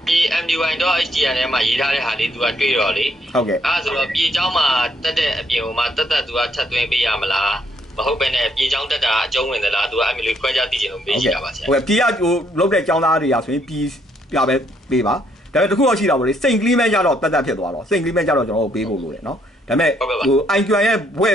ဒီ mdy.hdn ထဲမှာရေးထားတဲ့ဟာလေး तू ကတွေ့တော့လေဟုတ်ကဲ့အဲ့ဒါဆိုတော့ပြေเจ้าမှာတက်တဲ့အပြင်ဟိုမှာတက်တက် तू ကချက်သွင်းပေးရမလား မဟုတ်ဘဲနဲ့ပြေချောင်းတက်တာအကျုံးဝင်သလား तू ကအမျိုးလေးခွဲခြားသိချင်လို့မေးရှိတာပါဆရာ ဟုတ်ကဲ့ပြေးရဟိုလုတ်တဲ့ចောင်းသားတွေကဆိုရင်ပြီးပြပဲပေးပါဒါပေမဲ့တခုတော့ရှိတာပေါ့လေစိန်ကလီမန်ကြတော့တက်တက်ဖြစ်သွားတော့စိန်ကလီမန်ကြတော့ကျွန်တော်တို့ပေးဖို့လိုတယ်နော်ဒါပေမဲ့ဟို IQN ရဲ့ဘွဲ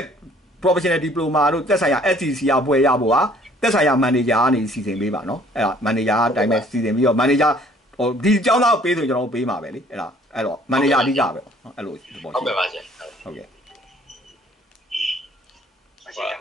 professional diploma တို့တက်ဆိုင်ရာ SCC ကဘွဲရဖို့ဟာတက်ဆိုင်ရာ manager ကနေစီစဉ်ပေးပါနော်အဲ့ဒါ manager အတိုင်းပဲစီစဉ်ပြီးတော့ manager ဟိုဒီចောင်းသားကိုပေးဆိုရင်ကျွန်တော်တို့ပေးမှာပဲလေအဲ့ဒါအဲ့တော့ manager အဓိကပဲနော်အဲ့လိုပေါ့ ဟုတ်ကဲ့ပါဆရာ ဟုတ်ကဲ့ ။မရှိတော့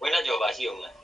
ဝင်တော့ကြော်ပါရှိအောင်လား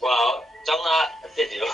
ဟွာကျောင်းသားအစ်စ်တွေရော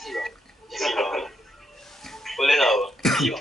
ရှိပါရှိပါဘယ်လဲတော့ရှိပါ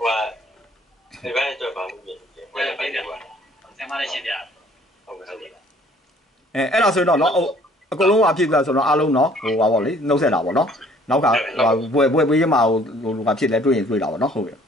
ဟွာဒီဘက်တော့ပါလို့ပြန်ဘယ်လဲပြန်ကွာဆင်မလေးရှင်းပြဟုတ်ကဲ့ဟုတ်ကဲ့အဲအဲ့ဒါဆိုရင်တော့နော်ဟိုအကုန်လုံးအဖြစ်ပြဆိုတော့အားလုံးနော်ဟိုပါပေါ့လေနှုတ်ဆက်တာပေါ့နော်နောက်ကဟိုဘွဲဘွဲပေးရမှာဟိုဟိုကဖြစ်လဲတွေ့ရင်တွေ့တာပေါ့နော်ဟုတ်ကဲ့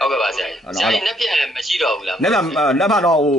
ဟုတ်ကဲ့ပါဆရာကြီးဆရာကြီးနှစ်ပြန်မရှိတော့ဘူးလား နက်ဖြန်နက်ဖြန်တော့ဟို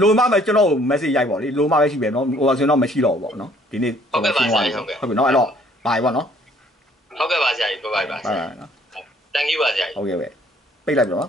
လိုမပဲကျွန်တော်ကို message ရိုက်ပါလေလိုမပဲရှိပဲเนาะဟိုဆိုရင်တော့မရှိတော့ဘူးပေါ့เนาะဒီနေ့ဟုတ်ပြီเนาะအဲ့တော့ဘိုင်ပေါ့เนาะ ဟုတ်ကဲ့ပါဆရာကြီးဘိုင်ဘိုင်ပါဆ ဟုတ် ရာ ကဲ့နော် thank you ပါဆရာကြီး ဟုတ်ကဲ့ပဲပိတ်လိုက်ပြီနော်